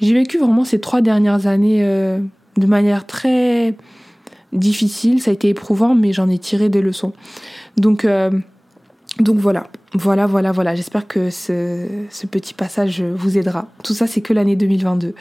j'ai vécu vraiment ces trois dernières années de manière très difficile. Ça a été éprouvant, mais j'en ai tiré des leçons. Donc donc voilà, voilà, voilà, voilà. J'espère que ce, petit passage vous aidera. Tout ça, c'est que l'année 2022.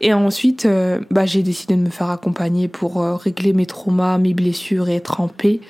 Et ensuite, euh, bah, j'ai décidé de me faire accompagner pour euh, régler mes traumas, mes blessures et être en paix.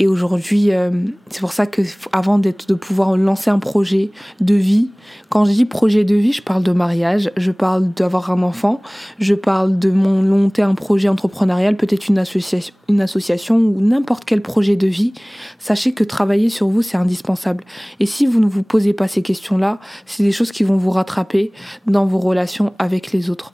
Et aujourd'hui, euh, c'est pour ça que avant d'être, de pouvoir lancer un projet de vie, quand je dis projet de vie, je parle de mariage, je parle d'avoir un enfant, je parle de mon monter un projet entrepreneurial, peut-être une association, une association ou n'importe quel projet de vie. Sachez que travailler sur vous, c'est indispensable. Et si vous ne vous posez pas ces questions-là, c'est des choses qui vont vous rattraper dans vos relations avec les autres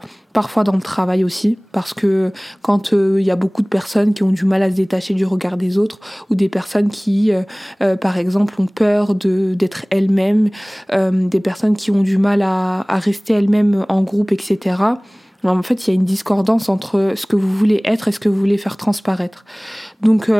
parfois dans le travail aussi, parce que quand euh, il y a beaucoup de personnes qui ont du mal à se détacher du regard des autres, ou des personnes qui, euh, euh, par exemple, ont peur d'être elles-mêmes, des personnes qui ont du mal à, à rester elles-mêmes en groupe, etc. En fait, il y a une discordance entre ce que vous voulez être et ce que vous voulez faire transparaître. Donc,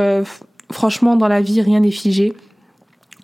franchement, dans la vie, rien n'est figé.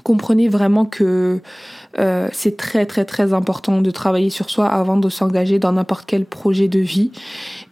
Comprenez vraiment que euh, c'est très très très important de travailler sur soi avant de s'engager dans n'importe quel projet de vie.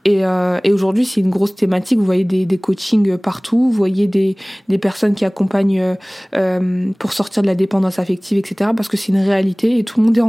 Et, euh, et aujourd'hui, c'est une grosse thématique. Vous voyez des, des coachings partout, vous voyez des, des personnes qui accompagnent euh, pour sortir de la dépendance affective, etc. Parce que c'est une réalité et tout le monde est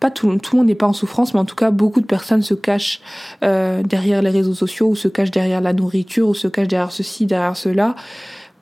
pas tout, tout le monde n'est pas en souffrance, mais en tout cas, beaucoup de personnes se cachent euh, derrière les réseaux sociaux ou se cachent derrière la nourriture ou se cachent derrière ceci, derrière cela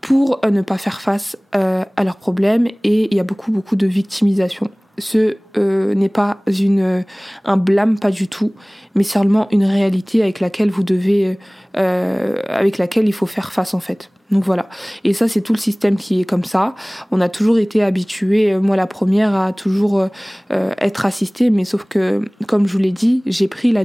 pour euh, ne pas faire face euh, à leurs problèmes et il y a beaucoup beaucoup de victimisation. Ce euh, n'est pas une un blâme pas du tout, mais seulement une réalité avec laquelle vous devez avec laquelle il faut faire face en fait. Donc voilà. Et ça, c'est tout le système qui est comme ça. On a toujours été habitué, euh, moi la première, à toujours euh, euh, être assistée, mais sauf que, comme je vous l'ai dit, j'ai pris la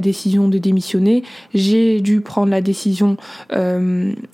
décision de démissionner. J'ai dû prendre la décision,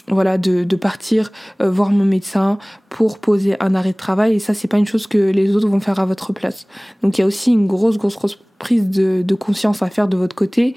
voilà, de, de partir voir mon médecin pour poser un arrêt de travail. Et ça, c'est pas une chose que les autres vont faire à votre place. Donc il y a aussi une grosse, grosse, grosse prise de, conscience à faire de votre côté.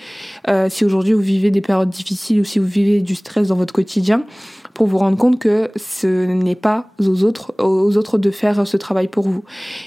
si aujourd'hui vous vivez des périodes difficiles ou si vous vivez du stress dans votre quotidien, pour vous rendre compte que ce n'est pas aux autres, aux autres de faire ce travail pour vous.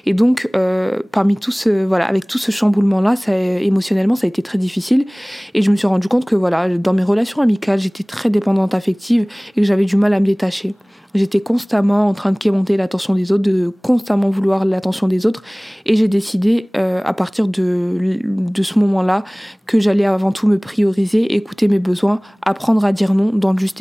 Et donc, euh, parmi tout ce, voilà, avec tout ce chamboulement-là, ça, émotionnellement, ça a été très difficile. Et je me suis rendu compte que, voilà, dans mes relations amicales, j'étais très dépendante affective et que j'avais du mal à me détacher. J'étais constamment en train de quémenter l'attention des autres, de constamment vouloir l'attention des autres. Et j'ai décidé, euh, à partir de, de ce moment-là, que j'allais avant tout me prioriser, écouter mes besoins, apprendre à dire non dans le juste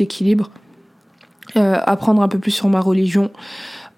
équilibre euh, apprendre un peu plus sur ma religion.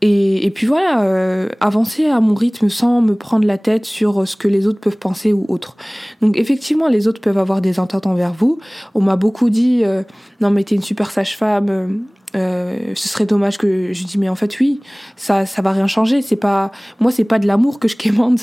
Et, et puis voilà, euh, avancer à mon rythme sans me prendre la tête sur ce que les autres peuvent penser ou autre. Donc effectivement, les autres peuvent avoir des ententes envers vous. On m'a beaucoup dit, euh, non mais t'es une super sage-femme, euh, ce serait dommage que je dis mais en fait oui ça ça va rien changer. C'est pas moi c'est pas de l'amour que je quémande.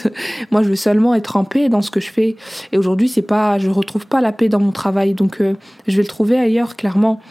Moi je veux seulement être en paix dans ce que je fais. Et aujourd'hui c'est pas je retrouve pas la paix dans mon travail. Donc euh, je vais le trouver ailleurs clairement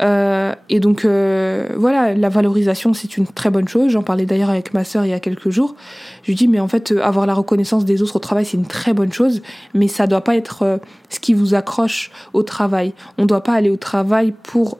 euh, et donc euh, voilà la valorisation c'est une très bonne chose j'en parlais d'ailleurs avec ma sœur il y a quelques jours je lui dis mais en fait avoir la reconnaissance des autres au travail c'est une très bonne chose mais ça doit pas être ce qui vous accroche au travail on doit pas aller au travail pour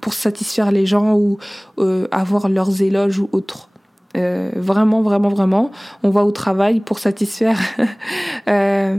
pour satisfaire les gens ou euh, avoir leurs éloges ou autres. Euh, vraiment, vraiment, vraiment. On va au travail pour satisfaire, euh,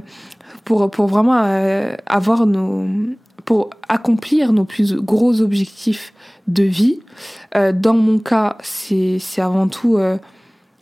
pour, pour vraiment avoir nos, pour accomplir nos plus gros objectifs de vie. dans mon cas, c'est, avant tout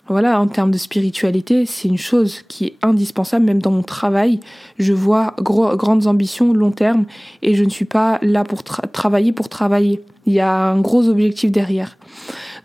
voilà, en termes de spiritualité, c'est une chose qui est indispensable, même dans mon travail. Je vois grandes ambitions long terme et je ne suis pas là pour travailler pour travailler. Il y a un gros objectif derrière.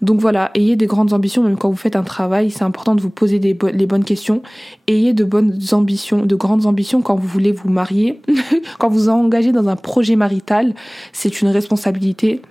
Donc voilà, ayez des grandes ambitions, même quand vous faites un travail, c'est important de vous poser des les bonnes questions. Ayez de bonnes ambitions, de grandes ambitions quand vous voulez vous marier, quand vous engagez dans un projet marital, c'est une responsabilité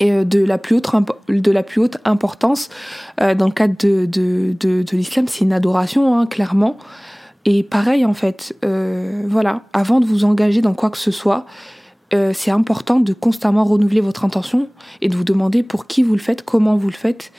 et euh, de la plus haute importance. Euh, dans le cadre de de, de, l'islam c'est une adoration hein, clairement. Et pareil en fait euh, voilà avant de vous engager dans quoi que ce soit c'est important de constamment renouveler votre intention et de vous demander pour qui vous le faites comment vous le faites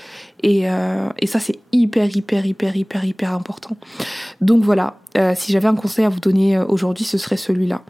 et, et ça c'est hyper hyper hyper hyper hyper important donc voilà si j'avais un conseil à vous donner aujourd'hui ce serait celui-là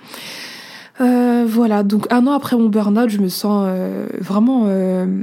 euh, voilà, donc un an après mon burn-out, je me sens euh, vraiment euh,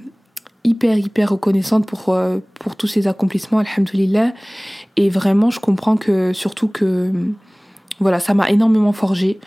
hyper, hyper reconnaissante pour, pour tous ces accomplissements, alhamdoulilah. Et vraiment, je comprends que, surtout que, voilà, ça m'a énormément forgé.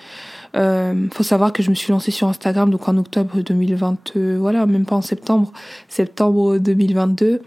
Euh, faut savoir que je me suis lancée sur Instagram donc en octobre 2022, voilà, même pas en septembre, septembre 2022.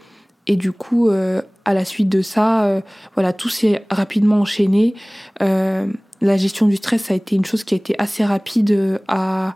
Et du coup, à la suite de ça, voilà, tout s'est rapidement enchaîné la gestion du stress, a été une chose qui a été assez rapide à.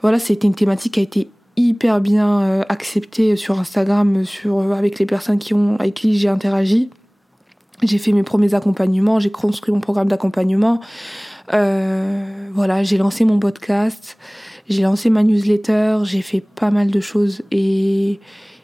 Voilà, c'était une thématique qui a été hyper bien euh, acceptée sur Instagram, sur, euh, avec les personnes qui ont, avec qui j'ai interagi. J'ai fait mes premiers accompagnements, j'ai construit mon programme d'accompagnement. Euh, voilà, j'ai lancé mon podcast, j'ai lancé ma newsletter, j'ai fait pas mal de choses et,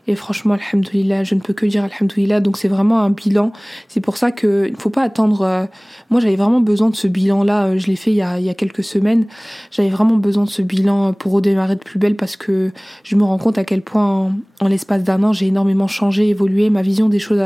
et franchement, alhamdoulilah, je ne peux que dire alhamdoulilah. Donc c'est vraiment un bilan. C'est pour ça qu'il ne faut pas attendre. Euh, moi, j'avais vraiment besoin de ce bilan-là. Euh, je l'ai fait il y, a, il y a quelques semaines. J'avais vraiment besoin de ce bilan pour redémarrer de plus belle parce que je me rends compte à quel point, en, l'espace d'un an, j'ai énormément changé, évolué. Ma vision des choses,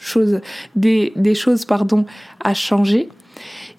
choses des, des choses, pardon, a changé.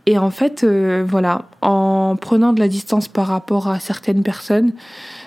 Et en fait, voilà, en prenant de la distance par rapport à certaines personnes,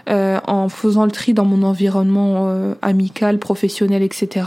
euh, en faisant le tri dans mon environnement euh, amical, professionnel, etc.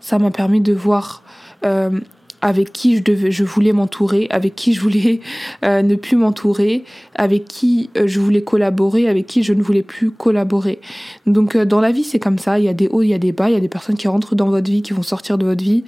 Ça m'a permis de voir euh, avec qui je, devais, je voulais m'entourer, avec qui je voulais ne plus m'entourer, avec qui je voulais collaborer, avec qui je ne voulais plus collaborer. Donc dans la vie c'est comme ça, il y a des hauts, il y a des bas, il y a des personnes qui rentrent dans votre vie, qui vont sortir de votre vie,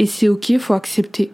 et c'est ok, faut accepter.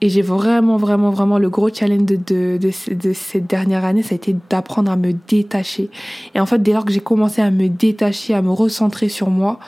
Et j'ai vraiment, vraiment, vraiment le gros challenge de, de, de, cette dernière année, ça a été d'apprendre à me détacher. Et en fait, dès lors que j'ai commencé à me détacher, à me recentrer sur moi,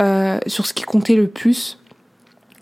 euh, sur ce qui comptait le plus,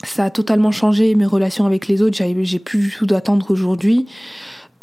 ça a totalement changé mes relations avec les autres. J'ai plus du tout d'attendre aujourd'hui.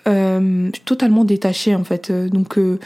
Euh, je suis totalement détachée en fait. Euh, donc, euh,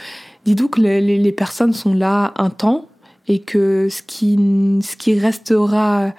dites-vous que les, les, personnes sont là un temps et que ce qui, ce qui restera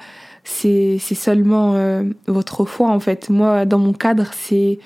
c'est seulement euh, votre foi en fait. Moi, dans mon cadre, c'est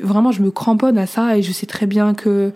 vraiment je me cramponne à ça et je sais très bien que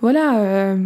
voilà, euh,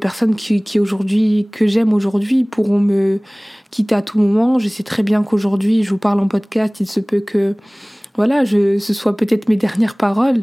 personnes qui, qui aujourd'hui que j'aime aujourd'hui pourront me quitter à tout moment. Je sais très bien qu'aujourd'hui, je vous parle en podcast, il se peut que voilà, je, ce soit peut-être mes dernières paroles.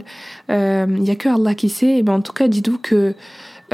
Il euh, y a que Allah qui sait. Mais en tout cas, dites-vous que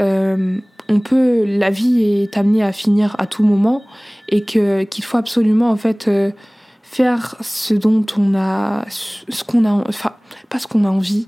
euh, on peut, la vie est amenée à finir à tout moment et que qu'il faut absolument en fait euh, faire ce dont on a, ce qu'on a, enfin pas ce qu'on a envie,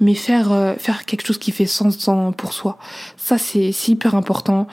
mais faire euh, faire quelque chose qui fait sens pour soi. Ça c'est hyper important.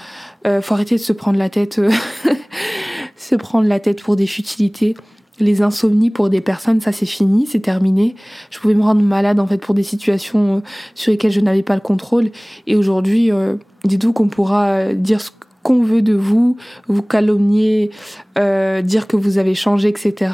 Euh, faut arrêter de se prendre la tête, euh, se prendre la tête pour des futilités les insomnies pour des personnes, ça c'est fini, c'est terminé. Je pouvais me rendre malade en fait pour des situations euh, sur lesquelles je n'avais pas le contrôle. Et aujourd'hui, euh, dites-vous qu'on pourra euh, dire ce qu'on veut de vous, vous calomnier, dire que vous avez changé, etc.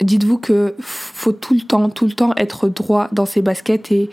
Dites-vous que faut tout le temps, tout le temps être droit dans ses baskets et,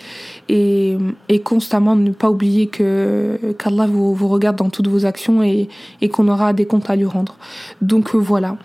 et, et constamment ne pas oublier que qu'Allah vous, vous regarde dans toutes vos actions et, et qu'on aura des comptes à lui rendre. Donc voilà.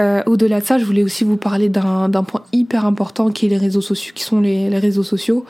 Euh, au-delà de ça, je voulais aussi vous parler d'un point hyper important qui est les réseaux sociaux, qui sont les, réseaux sociaux.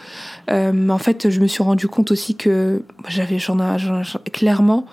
Euh, en fait, je me suis rendu compte aussi que j'avais, j'en ai clairement,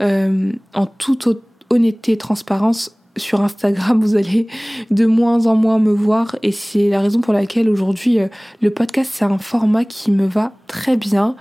euh, en toute honnêteté et transparence, sur Instagram, vous allez de moins en moins me voir et c'est la raison pour laquelle aujourd'hui le podcast c'est un format qui me va très bien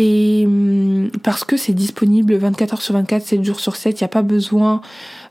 et hum, parce que c'est disponible 24 heures sur 24, 7 jours sur 7, il n'y a pas besoin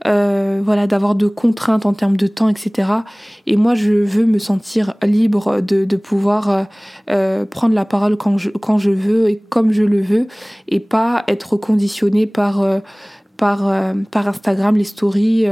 euh, voilà d'avoir de contraintes en termes de temps, etc. Et moi, je veux me sentir libre de, de pouvoir euh, euh prendre la parole quand je, quand je veux et comme je le veux, et pas être conditionné par, euh, par, euh, par Instagram, les stories,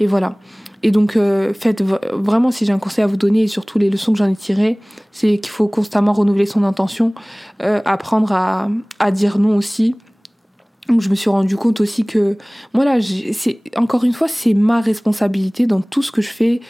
et voilà. Et donc, euh, faites vraiment, si j'ai un conseil à vous donner, et surtout les leçons que j'en ai tirées, c'est qu'il faut constamment renouveler son intention, euh, apprendre à, à dire non aussi. Donc je me suis rendu compte aussi que voilà, c'est encore une fois c'est ma responsabilité dans tout ce que je fais.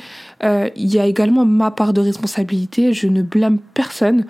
Euh, il y a également ma part de responsabilité. Je ne blâme personne,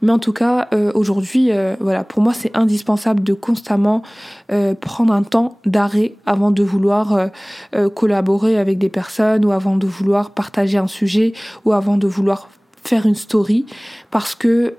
mais en tout cas euh, aujourd'hui, euh, voilà, pour moi c'est indispensable de constamment prendre un temps d'arrêt avant de vouloir collaborer avec des personnes ou avant de vouloir partager un sujet ou avant de vouloir faire une story parce que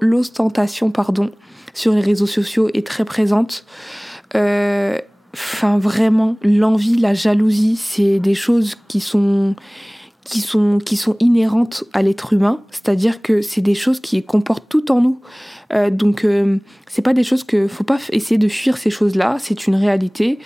l'ostentation pardon sur les réseaux sociaux est très présente. Euh, enfin, vraiment, l'envie, la jalousie, c'est des choses qui sont qui sont qui sont inhérentes à l'être humain, c'est-à-dire que c'est des choses qui comportent tout en nous. Euh, donc euh, c'est pas des choses que faut pas essayer de fuir ces choses-là, c'est une réalité.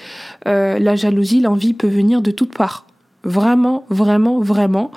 Euh, la jalousie, l'envie peut venir de toutes parts. Vraiment, vraiment, vraiment.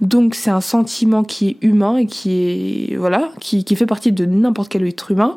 Donc c'est un sentiment qui est humain et qui est voilà, qui, qui fait partie de n'importe quel être humain.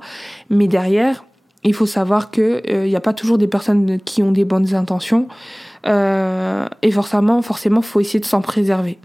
Mais derrière, il faut savoir que il euh, n'y a pas toujours des personnes qui ont des bonnes intentions. Euh, et forcément, forcément, faut essayer de s'en préserver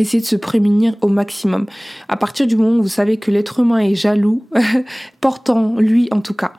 essayer de se prémunir au maximum. À partir du moment où vous savez que l'être humain est jaloux, portant lui en tout cas,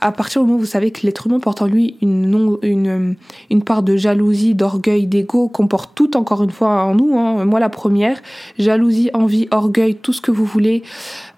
à partir du moment où vous savez que l'être humain porte en lui une, une, une part de jalousie, d'orgueil, d'ego, qu'on porte tout encore une fois en nous, hein. moi la première, jalousie, envie, orgueil, tout ce que vous voulez,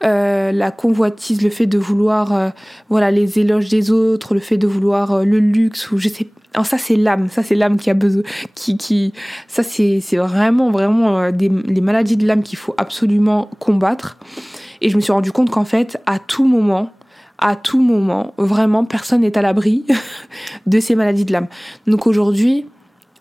euh, la convoitise, le fait de vouloir euh, voilà les éloges des autres, le fait de vouloir euh, le luxe ou je sais alors ça c'est l'âme, ça c'est l'âme qui a besoin, qui, qui, ça c'est, c'est vraiment vraiment euh, des, les maladies de l'âme qu'il faut absolument combattre. Et je me suis rendu compte qu'en fait, à tout moment, à tout moment, vraiment, personne n'est à l'abri de ces maladies de l'âme. Donc aujourd'hui,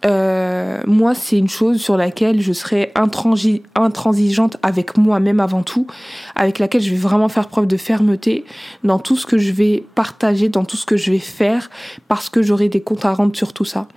euh, moi, c'est une chose sur laquelle je serai intransigeante avec moi-même avant tout, avec laquelle je vais vraiment faire preuve de fermeté dans tout ce que je vais partager, dans tout ce que je vais faire, parce que j'aurai des comptes à rendre sur tout ça.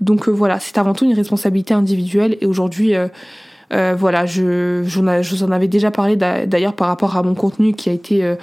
Donc euh, voilà, c'est avant tout une responsabilité individuelle et aujourd'hui... Euh, euh voilà, je, je, vous en avais déjà parlé d'ailleurs par rapport à mon contenu qui a été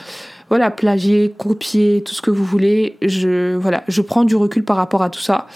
voilà, plagier, copier, tout ce que vous voulez. Je, voilà, je prends du recul par rapport à tout ça.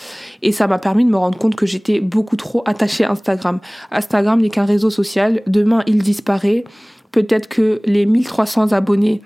Et ça m'a permis de me rendre compte que j'étais beaucoup trop attachée à Instagram. Instagram n'est qu'un réseau social. Demain, il disparaît. Peut-être que les 1300 abonnés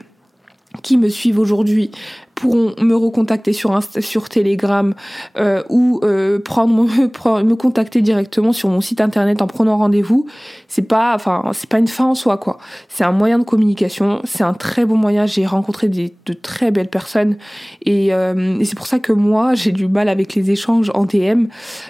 qui me suivent aujourd'hui pourront me recontacter sur sur Telegram euh, ou euh, prendre me, me contacter directement sur mon site internet en prenant rendez-vous. C'est pas enfin c'est pas une fin en soi quoi. C'est un moyen de communication c'est un très bon moyen. J'ai rencontré des, de très belles personnes. Et, euh, et c'est pour ça que moi j'ai du mal avec les échanges en DM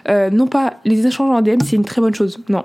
euh, non pas les échanges en DM c'est une très bonne chose non.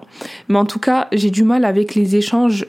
Mais en tout cas j'ai du mal avec les échanges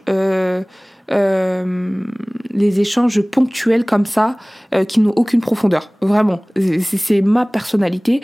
euh, les échanges ponctuels comme ça euh, qui n'ont aucune profondeur. Vraiment, c'est ma personnalité.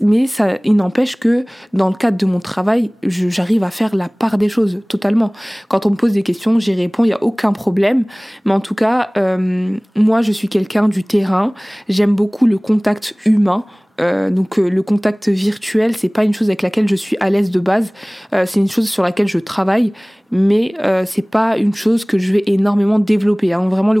Mais ça, il n'empêche que dans le cadre de mon travail, j'arrive à faire la part des choses totalement. Quand on me pose des questions, j'y réponds, il n'y a aucun problème. Mais en tout cas, euh, moi, je suis quelqu'un du terrain. J'aime beaucoup le contact humain. Euh, donc euh, le contact virtuel, c'est pas une chose avec laquelle je suis à l'aise de base. Euh, c'est une chose sur laquelle je travaille, mais c'est pas une chose que je vais énormément développer. Hein. Vraiment le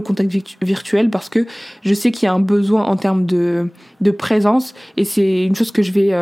contact virtuel parce que je sais qu'il y a un besoin en termes de, de présence et c'est une chose que je vais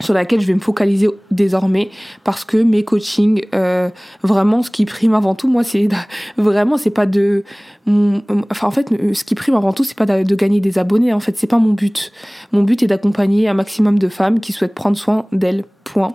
sur laquelle je vais me focaliser désormais parce que mes coachings euh, vraiment ce qui prime avant tout moi c'est vraiment c'est pas de enfin en fait ce qui prime avant tout c'est pas de, gagner des abonnés en fait c'est pas mon but mon but est d'accompagner un maximum de femmes qui souhaitent prendre soin d'elles point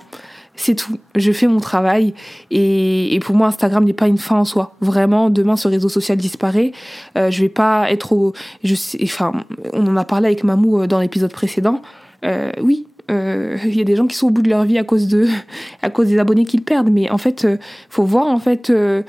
c'est tout. Je fais mon travail et, et pour moi Instagram n'est pas une fin en soi. Vraiment, demain ce réseau social disparaît. Euh, je vais pas être au. Je enfin, on en a parlé avec Mamou euh, dans l'épisode précédent. Euh, oui, euh, il y a des gens qui sont au bout de leur vie à cause de à cause des abonnés qu'ils perdent. Mais en fait euh, faut voir en fait euh,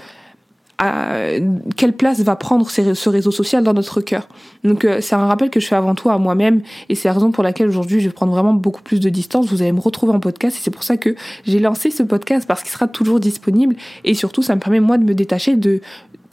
à quelle place va prendre ce réseau social dans notre cœur. Donc euh, c'est un rappel que je fais avant tout à moi-même et c'est la raison pour laquelle aujourd'hui je vais prendre vraiment beaucoup plus de distance. Vous allez me retrouver en podcast et c'est pour ça que j'ai lancé ce podcast parce qu'il sera toujours disponible et surtout ça me permet moi de me détacher de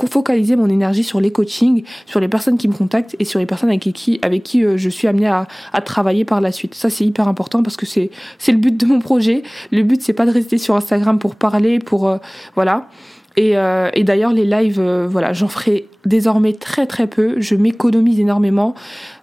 focaliser mon énergie sur les coachings, sur les personnes qui me contactent et sur les personnes avec qui, avec qui euh, je suis amenée à, à travailler par la suite. Ça c'est hyper important parce que c'est c'est le but de mon projet. Le but c'est pas de rester sur Instagram pour parler, pour euh, voilà. Et, euh, et d'ailleurs, les lives, euh, voilà, j'en ferai désormais très très peu. Je m'économise énormément.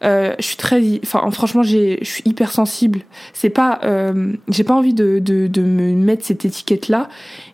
Euh, je suis très, enfin, franchement, je suis hyper sensible. C'est pas, euh, j'ai pas envie de me mettre cette étiquette là,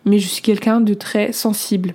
mais je suis quelqu'un de très sensible.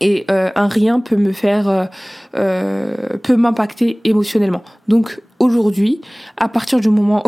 Et euh, un rien peut me faire euh, euh, peut m'impacter émotionnellement. Donc aujourd'hui à partir du moment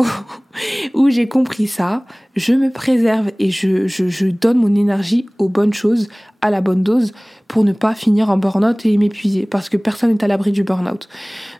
où, j'ai compris ça je me préserve et je, je, je, donne mon énergie aux bonnes choses à la bonne dose pour ne pas finir en burn-out et m'épuiser parce que personne n'est à l'abri du burn-out.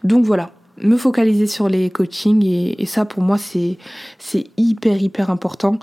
Donc voilà. Me focaliser sur les coachings et, et ça pour moi c'est c'est hyper hyper important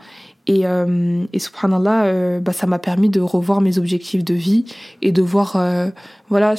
et, euh, et subhanallah, euh, bah, ça m'a permis de revoir mes objectifs de vie et de voir euh, voilà,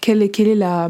quelle, est, quelle, est la,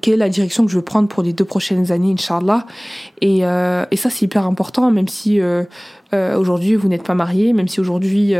quelle est la direction que je veux prendre pour les deux prochaines années, Inch'Allah. Et, euh, et ça, c'est hyper important, même si euh, euh, aujourd'hui vous n'êtes pas marié, même si aujourd'hui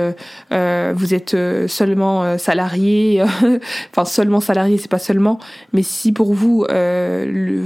vous êtes seulement salarié, enfin seulement salarié, c'est pas seulement, mais si pour vous le,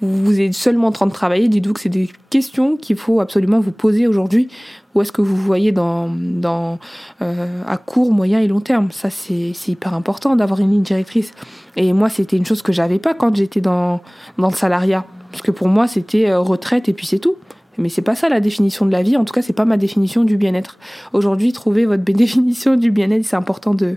vous êtes seulement en train de travailler, dites-vous que c'est des questions qu'il faut absolument vous poser aujourd'hui. Où est-ce que vous voyez dans, dans à court, moyen et long terme? Ça, c'est hyper important d'avoir une ligne directrice. Et moi, c'était une chose que j'avais pas quand j'étais dans, dans le salariat. Parce que pour moi, c'était retraite et puis c'est tout. Mais c'est pas ça la définition de la vie. En tout cas, c'est pas ma définition du bien-être. Aujourd'hui, trouver votre définition du bien-être, c'est important de,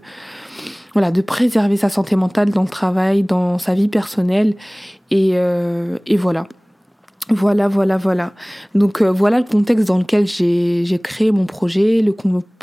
voilà, de préserver sa santé mentale dans le travail, dans sa vie personnelle. Et, euh, et voilà. Voilà, voilà, voilà. Donc euh, voilà le contexte dans lequel j'ai créé mon projet, le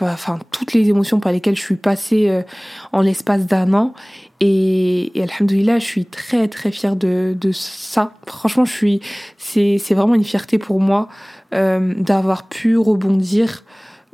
enfin toutes les émotions par lesquelles je suis passée euh, en l'espace d'un an. Et, et alhamdoulilah, je suis très très fière de, ça. Franchement, je suis, c'est vraiment une fierté pour moi euh, d'avoir pu rebondir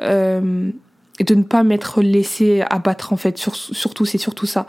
euh, et de ne pas m'être laissé abattre en fait. surtout, c'est surtout ça,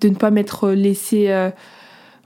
de ne pas m'être laissé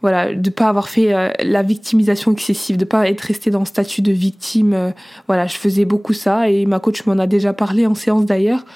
voilà, de pas avoir fait euh, la victimisation excessive, de pas être resté dans le statut de victime. Euh, voilà, je faisais beaucoup ça et ma coach m'en a déjà parlé en séance d'ailleurs.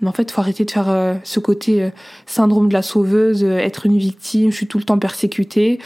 Mais en fait, faut arrêter de faire euh, ce côté syndrome de la sauveuse, être une victime, je suis tout le temps persécutée.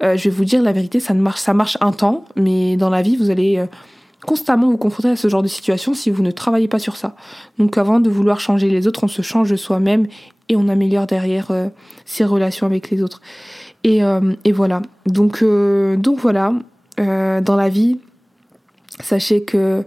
je vais vous dire la vérité, ça ne marche, ça marche un temps, mais dans la vie, vous allez constamment vous confronter à ce genre de situation si vous ne travaillez pas sur ça. Donc avant de vouloir changer les autres, on se change de soi-même et on améliore derrière ses relations avec les autres. Et, euh, et voilà. Donc, euh, voilà, euh, dans la vie, sachez que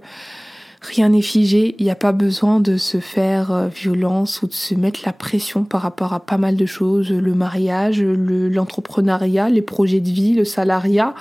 rien n'est figé, il n'y a pas besoin de se faire violence ou de se mettre la pression par rapport à pas mal de choses, le mariage, l'entrepreneuriat, les projets de vie, le salariat.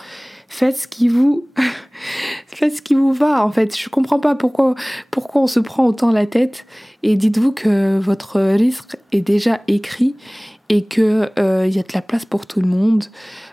Faites ce qui vous faites ce qui vous va en fait. Je comprends pas pourquoi pourquoi on se prend autant la tête et dites-vous que votre risque est déjà écrit et que il euh, y a de la place pour tout le monde.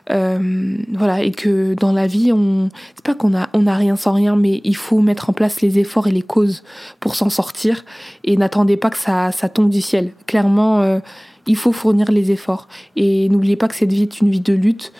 Euh, voilà et que dans la vie on c'est pas qu'on a on a rien sans rien mais il faut mettre en place les efforts et les causes pour s'en sortir. Et n'attendez pas que ça ça tombe du ciel. Clairement euh, il faut fournir les efforts. Et n'oubliez pas que cette vie est une vie de lutte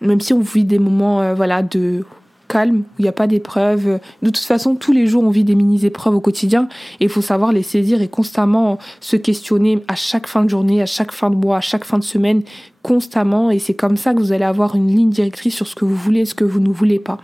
même si on vit des moments euh, voilà de calme, où il n'y a pas d'épreuves. De toute façon, tous les jours, on vit des mini-épreuves au quotidien et il faut savoir les saisir et constamment se questionner à chaque fin de journée, à chaque fin de mois, à chaque fin de semaine, constamment. Et c'est comme ça que vous allez avoir une ligne directrice sur ce que vous voulez et ce que vous ne voulez pas.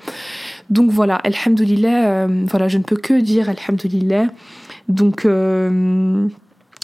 Donc voilà, alhamdoulilah, euh, voilà, je ne peux que dire alhamdoulilah. Donc, euh,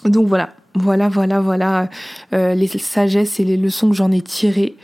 donc voilà, voilà, voilà, voilà euh, les sagesses et les leçons que j'en ai tirées.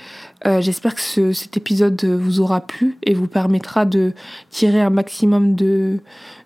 Euh, j'espère que ce, cet épisode vous aura plu et vous permettra de tirer un maximum de,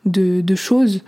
de, de choses.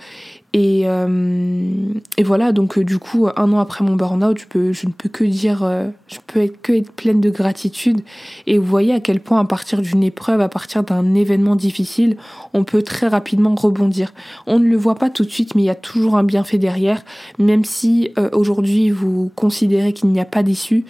Et, euh, et voilà, donc euh, du coup, un an après mon burn-out, je, peux, je ne peux que dire, euh, je peux être, que être pleine de gratitude. Et vous voyez à quel point, à partir d'une épreuve, à partir d'un événement difficile, on peut très rapidement rebondir. On ne le voit pas tout de suite, mais il y a toujours un bienfait derrière. Même si aujourd'hui vous considérez qu'il n'y a pas d'issue,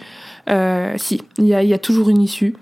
si, il y y a toujours une issue.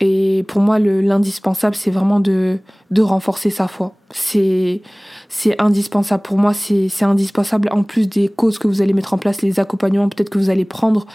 Et pour moi, l'indispensable, c'est vraiment de, de renforcer sa foi. C'est indispensable pour moi, c'est indispensable en plus des causes que vous allez mettre en place, les accompagnements peut-être que vous allez prendre.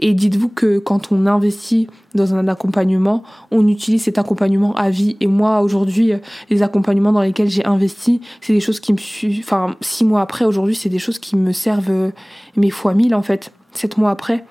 Et dites-vous que quand on investit dans un accompagnement, on utilise cet accompagnement à vie. Et moi, aujourd'hui, les accompagnements dans lesquels j'ai investi, c'est des choses qui me... Enfin, six mois après, aujourd'hui, c'est des choses qui me servent mes fois mille, en fait. Sept mois après.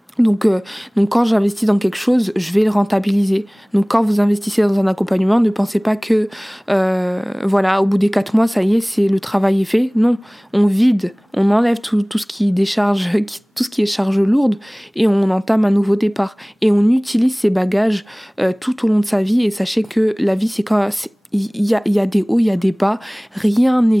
Donc, euh, donc quand j'investis dans quelque chose, je vais le rentabiliser. Donc quand vous investissez dans un accompagnement, ne pensez pas que euh, voilà, au bout des quatre mois, ça y est, c'est le travail est fait. Non, on vide, on enlève tout, tout ce qui décharge, tout ce qui est charge lourde, et on entame un nouveau départ. Et on utilise ces bagages euh, tout au long de sa vie. Et sachez que la vie, c'est quand il y a, y a des hauts, il y a des bas, rien n'est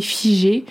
figé.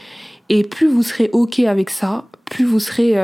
Et plus vous serez ok avec ça, plus vous serez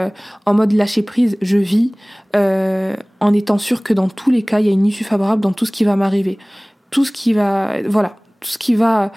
en mode lâcher prise, je vis, en étant sûr que dans tous les cas, il y a une issue favorable dans tout ce qui va m'arriver. Tout ce qui va, voilà, tout ce qui va,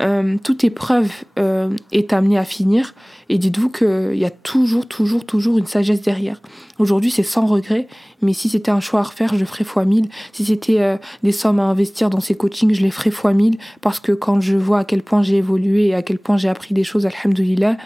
euh, toute épreuve euh, est amenée à finir. Et dites-vous qu'il y a toujours, toujours, toujours une sagesse derrière. Aujourd'hui, c'est sans regret, mais si c'était un choix à refaire, je ferais fois mille. Si c'était euh, des sommes à investir dans ces coachings, je les ferais fois mille. Parce que quand je vois à quel point j'ai évolué et à quel point j'ai appris des choses, alhamdoulilah,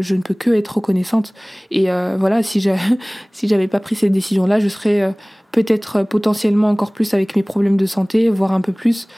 je ne peux que être reconnaissante. Et euh, voilà, si j'avais si pas pris cette décision-là, je serais peut-être potentiellement encore plus avec mes problèmes de santé, voire un peu plus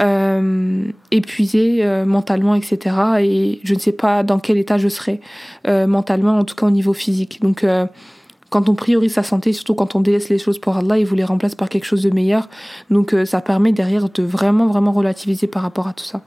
euh, épuisée euh, mentalement, etc. Et je ne sais pas dans quel état je serai euh, mentalement, en tout cas au niveau physique. Donc euh, quand on priorise sa santé, surtout quand on délaisse les choses pour Allah, il vous les remplace par quelque chose de meilleur. Donc ça permet derrière de vraiment, vraiment relativiser par rapport à tout ça.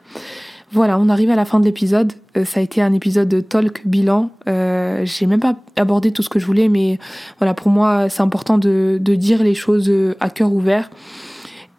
Voilà, on arrive à la fin de l'épisode. ça a été un épisode de talk bilan. Euh, J'ai même pas abordé tout ce que je voulais, mais voilà, pour moi, c'est important de, dire les choses à cœur ouvert.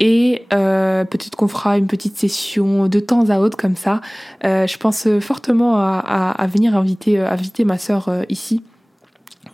Et euh, peut-être qu'on fera une petite session de temps à autre comme ça. Euh, je pense fortement à, venir inviter, euh, ma sœur euh, ici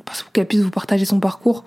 parce qu'elle puisse vous partager son parcours.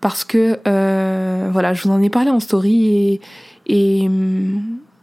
Parce que euh, voilà, je vous en ai parlé en story et, et,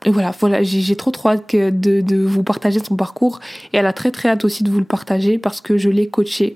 et voilà, voilà, j'ai trop trop hâte de, de vous partager son parcours et elle a très très hâte aussi de vous le partager parce que je l'ai coachée.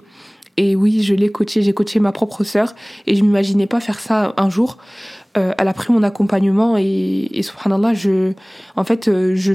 Et oui, je l'ai coachée, j'ai coaché ma propre sœur et je m'imaginais pas faire ça un jour euh, elle a pris mon accompagnement et, et subhanallah, je, en fait, euh, je,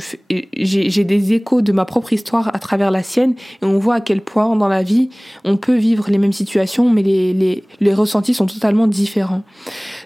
j'ai des échos de ma propre histoire à travers la sienne et on voit à quel point dans la vie on peut vivre les mêmes situations, mais les, les, les ressentis sont totalement différents.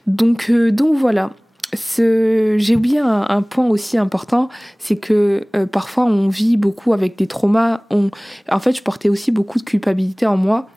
Donc, euh, donc voilà. Ce, j'ai oublié un, un, point aussi important, c'est que euh, parfois on vit beaucoup avec des traumas. On, en fait, je portais aussi beaucoup de culpabilité en moi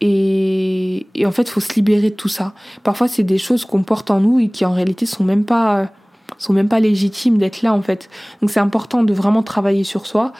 et, et en fait, faut se libérer de tout ça. Parfois, c'est des choses qu'on porte en nous et qui en réalité sont même pas sont même pas légitimes d'être là en fait. Donc c'est important de vraiment travailler sur soi.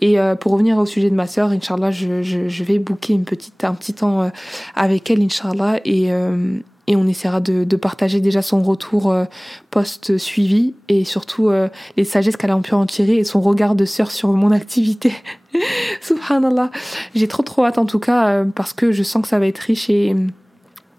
Et euh, pour revenir au sujet de ma sœur, Inch'Allah, je, je, je, vais booker une petite, un petit temps euh, avec elle, Inch'Allah, et, euh, et on essaiera de, partager déjà son retour euh, post-suivi et surtout euh, les sagesses qu'elle a pu en tirer et son regard de sœur sur mon activité. Subhanallah. J'ai trop trop hâte en tout cas euh, parce que je sens que ça va être riche et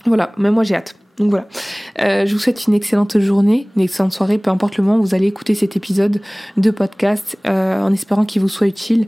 voilà, même moi j'ai hâte. Donc voilà. Euh, je vous souhaite une excellente journée, une excellente soirée, peu importe le moment où vous allez écouter cet épisode de podcast, euh, en espérant qu'il vous soit utile.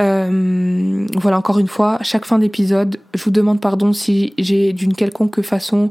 Euh, voilà, encore une fois, chaque fin d'épisode, je vous demande pardon si j'ai d'une quelconque façon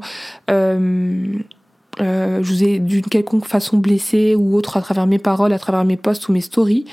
je vous ai d'une quelconque façon blessé ou autre à travers mes paroles, à travers mes posts ou mes stories.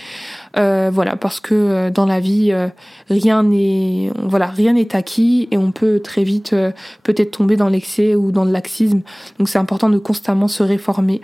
Euh, voilà, parce que euh, dans la vie, euh, rien n'est, voilà, rien n'est acquis et on peut très vite peut-être tomber dans l'excès ou dans le laxisme. Donc c'est important de constamment se réformer.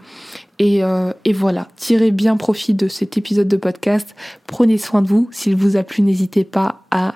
Et, et voilà, tirez bien profit de cet épisode de podcast. Prenez soin de vous. S'il vous a plu, n'hésitez pas à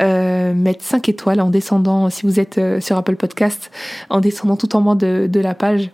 mettre 5 étoiles en descendant, si vous êtes sur Apple Podcast, en descendant tout en bas de, de la page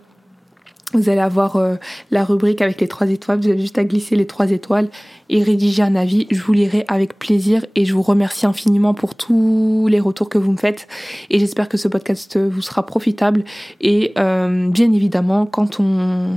vous allez avoir euh, la rubrique avec les trois étoiles. Vous avez juste à glisser les trois étoiles et rédiger un avis. Je vous lirai avec plaisir et je vous remercie infiniment pour tous les retours que vous me faites. Et j'espère que ce podcast vous sera profitable. Et euh, bien évidemment, quand on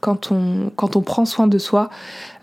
quand on quand on prend soin de soi,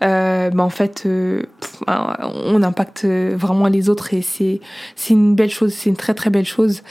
euh, bah en fait, euh, on impacte vraiment les autres et c'est c'est une belle chose. C'est une très très belle chose.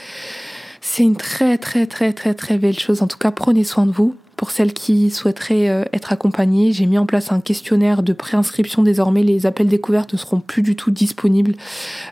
C'est une très très très très très belle chose. En tout cas, prenez soin de vous. Pour celles qui souhaiteraient euh, être accompagnées, j'ai mis en place un questionnaire de préinscription. Désormais, les appels découvertes ne seront plus du tout disponibles.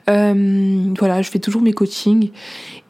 Euh, voilà, je fais toujours mes coachings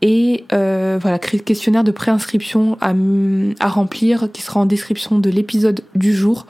et euh, voilà, questionnaire de préinscription à, remplir qui sera en description de l'épisode du jour.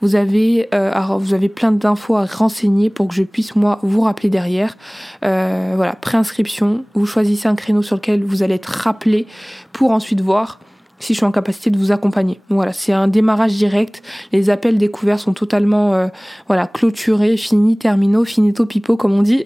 Vous avez euh, vous avez plein d'infos à renseigner pour que je puisse moi vous rappeler derrière. Voilà, préinscription. Vous choisissez un créneau sur lequel vous allez être rappelé pour ensuite voir si je suis en capacité de vous accompagner. voilà, c'est un démarrage direct. Les appels découverts sont totalement euh, voilà clôturés, finis, terminaux, finito, pipo comme on dit,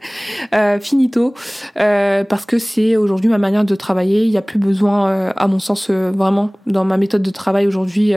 euh, finito, euh, parce que c'est aujourd'hui ma manière de travailler. Il n'y a plus besoin, euh, à mon sens, vraiment dans ma méthode de travail aujourd'hui,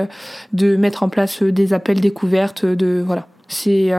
de mettre en place des appels découvertes, de voilà. C'est,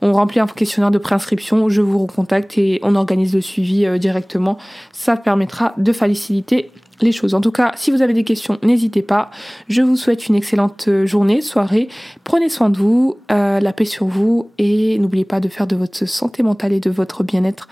on remplit un questionnaire de préinscription, je vous recontacte et on organise le suivi directement. Ça permettra de faciliter les choses. En tout cas, si vous avez des questions, n'hésitez pas. Je vous souhaite une excellente euh, journée, soirée. Prenez soin de vous, euh, la paix sur vous et n'oubliez pas de faire de votre santé mentale et de votre bien-être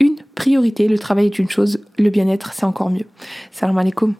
une priorité. Le travail est une chose, le bien-être c'est encore mieux. Salam alaikum.